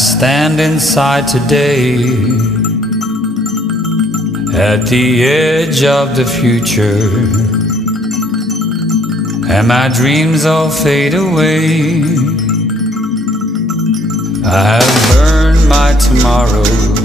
Stand inside today. At the edge of the future, and my dreams all fade away. I have burned my tomorrows,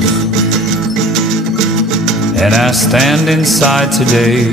and I stand inside today.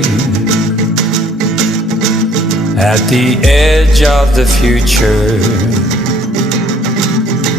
At the edge of the future,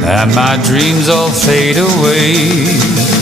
and my dreams all fade away.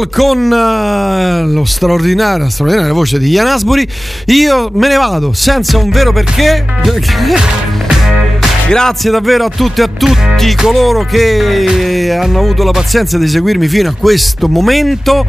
Uncle con eh, lo straordinario, la straordinaria voce di Ian Asbury. Io me ne vado senza un vero perché. Grazie davvero a tutte e a tutti coloro che hanno avuto la pazienza di seguirmi fino a questo momento.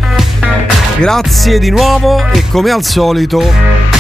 Grazie di nuovo e come al solito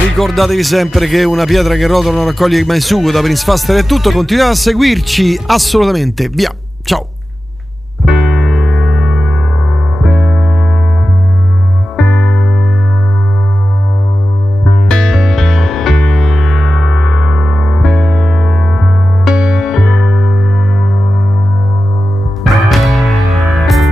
ricordatevi sempre che una pietra che rotola non raccoglie mai sugo da Prince Faster è tutto. Continuate a seguirci assolutamente. Via.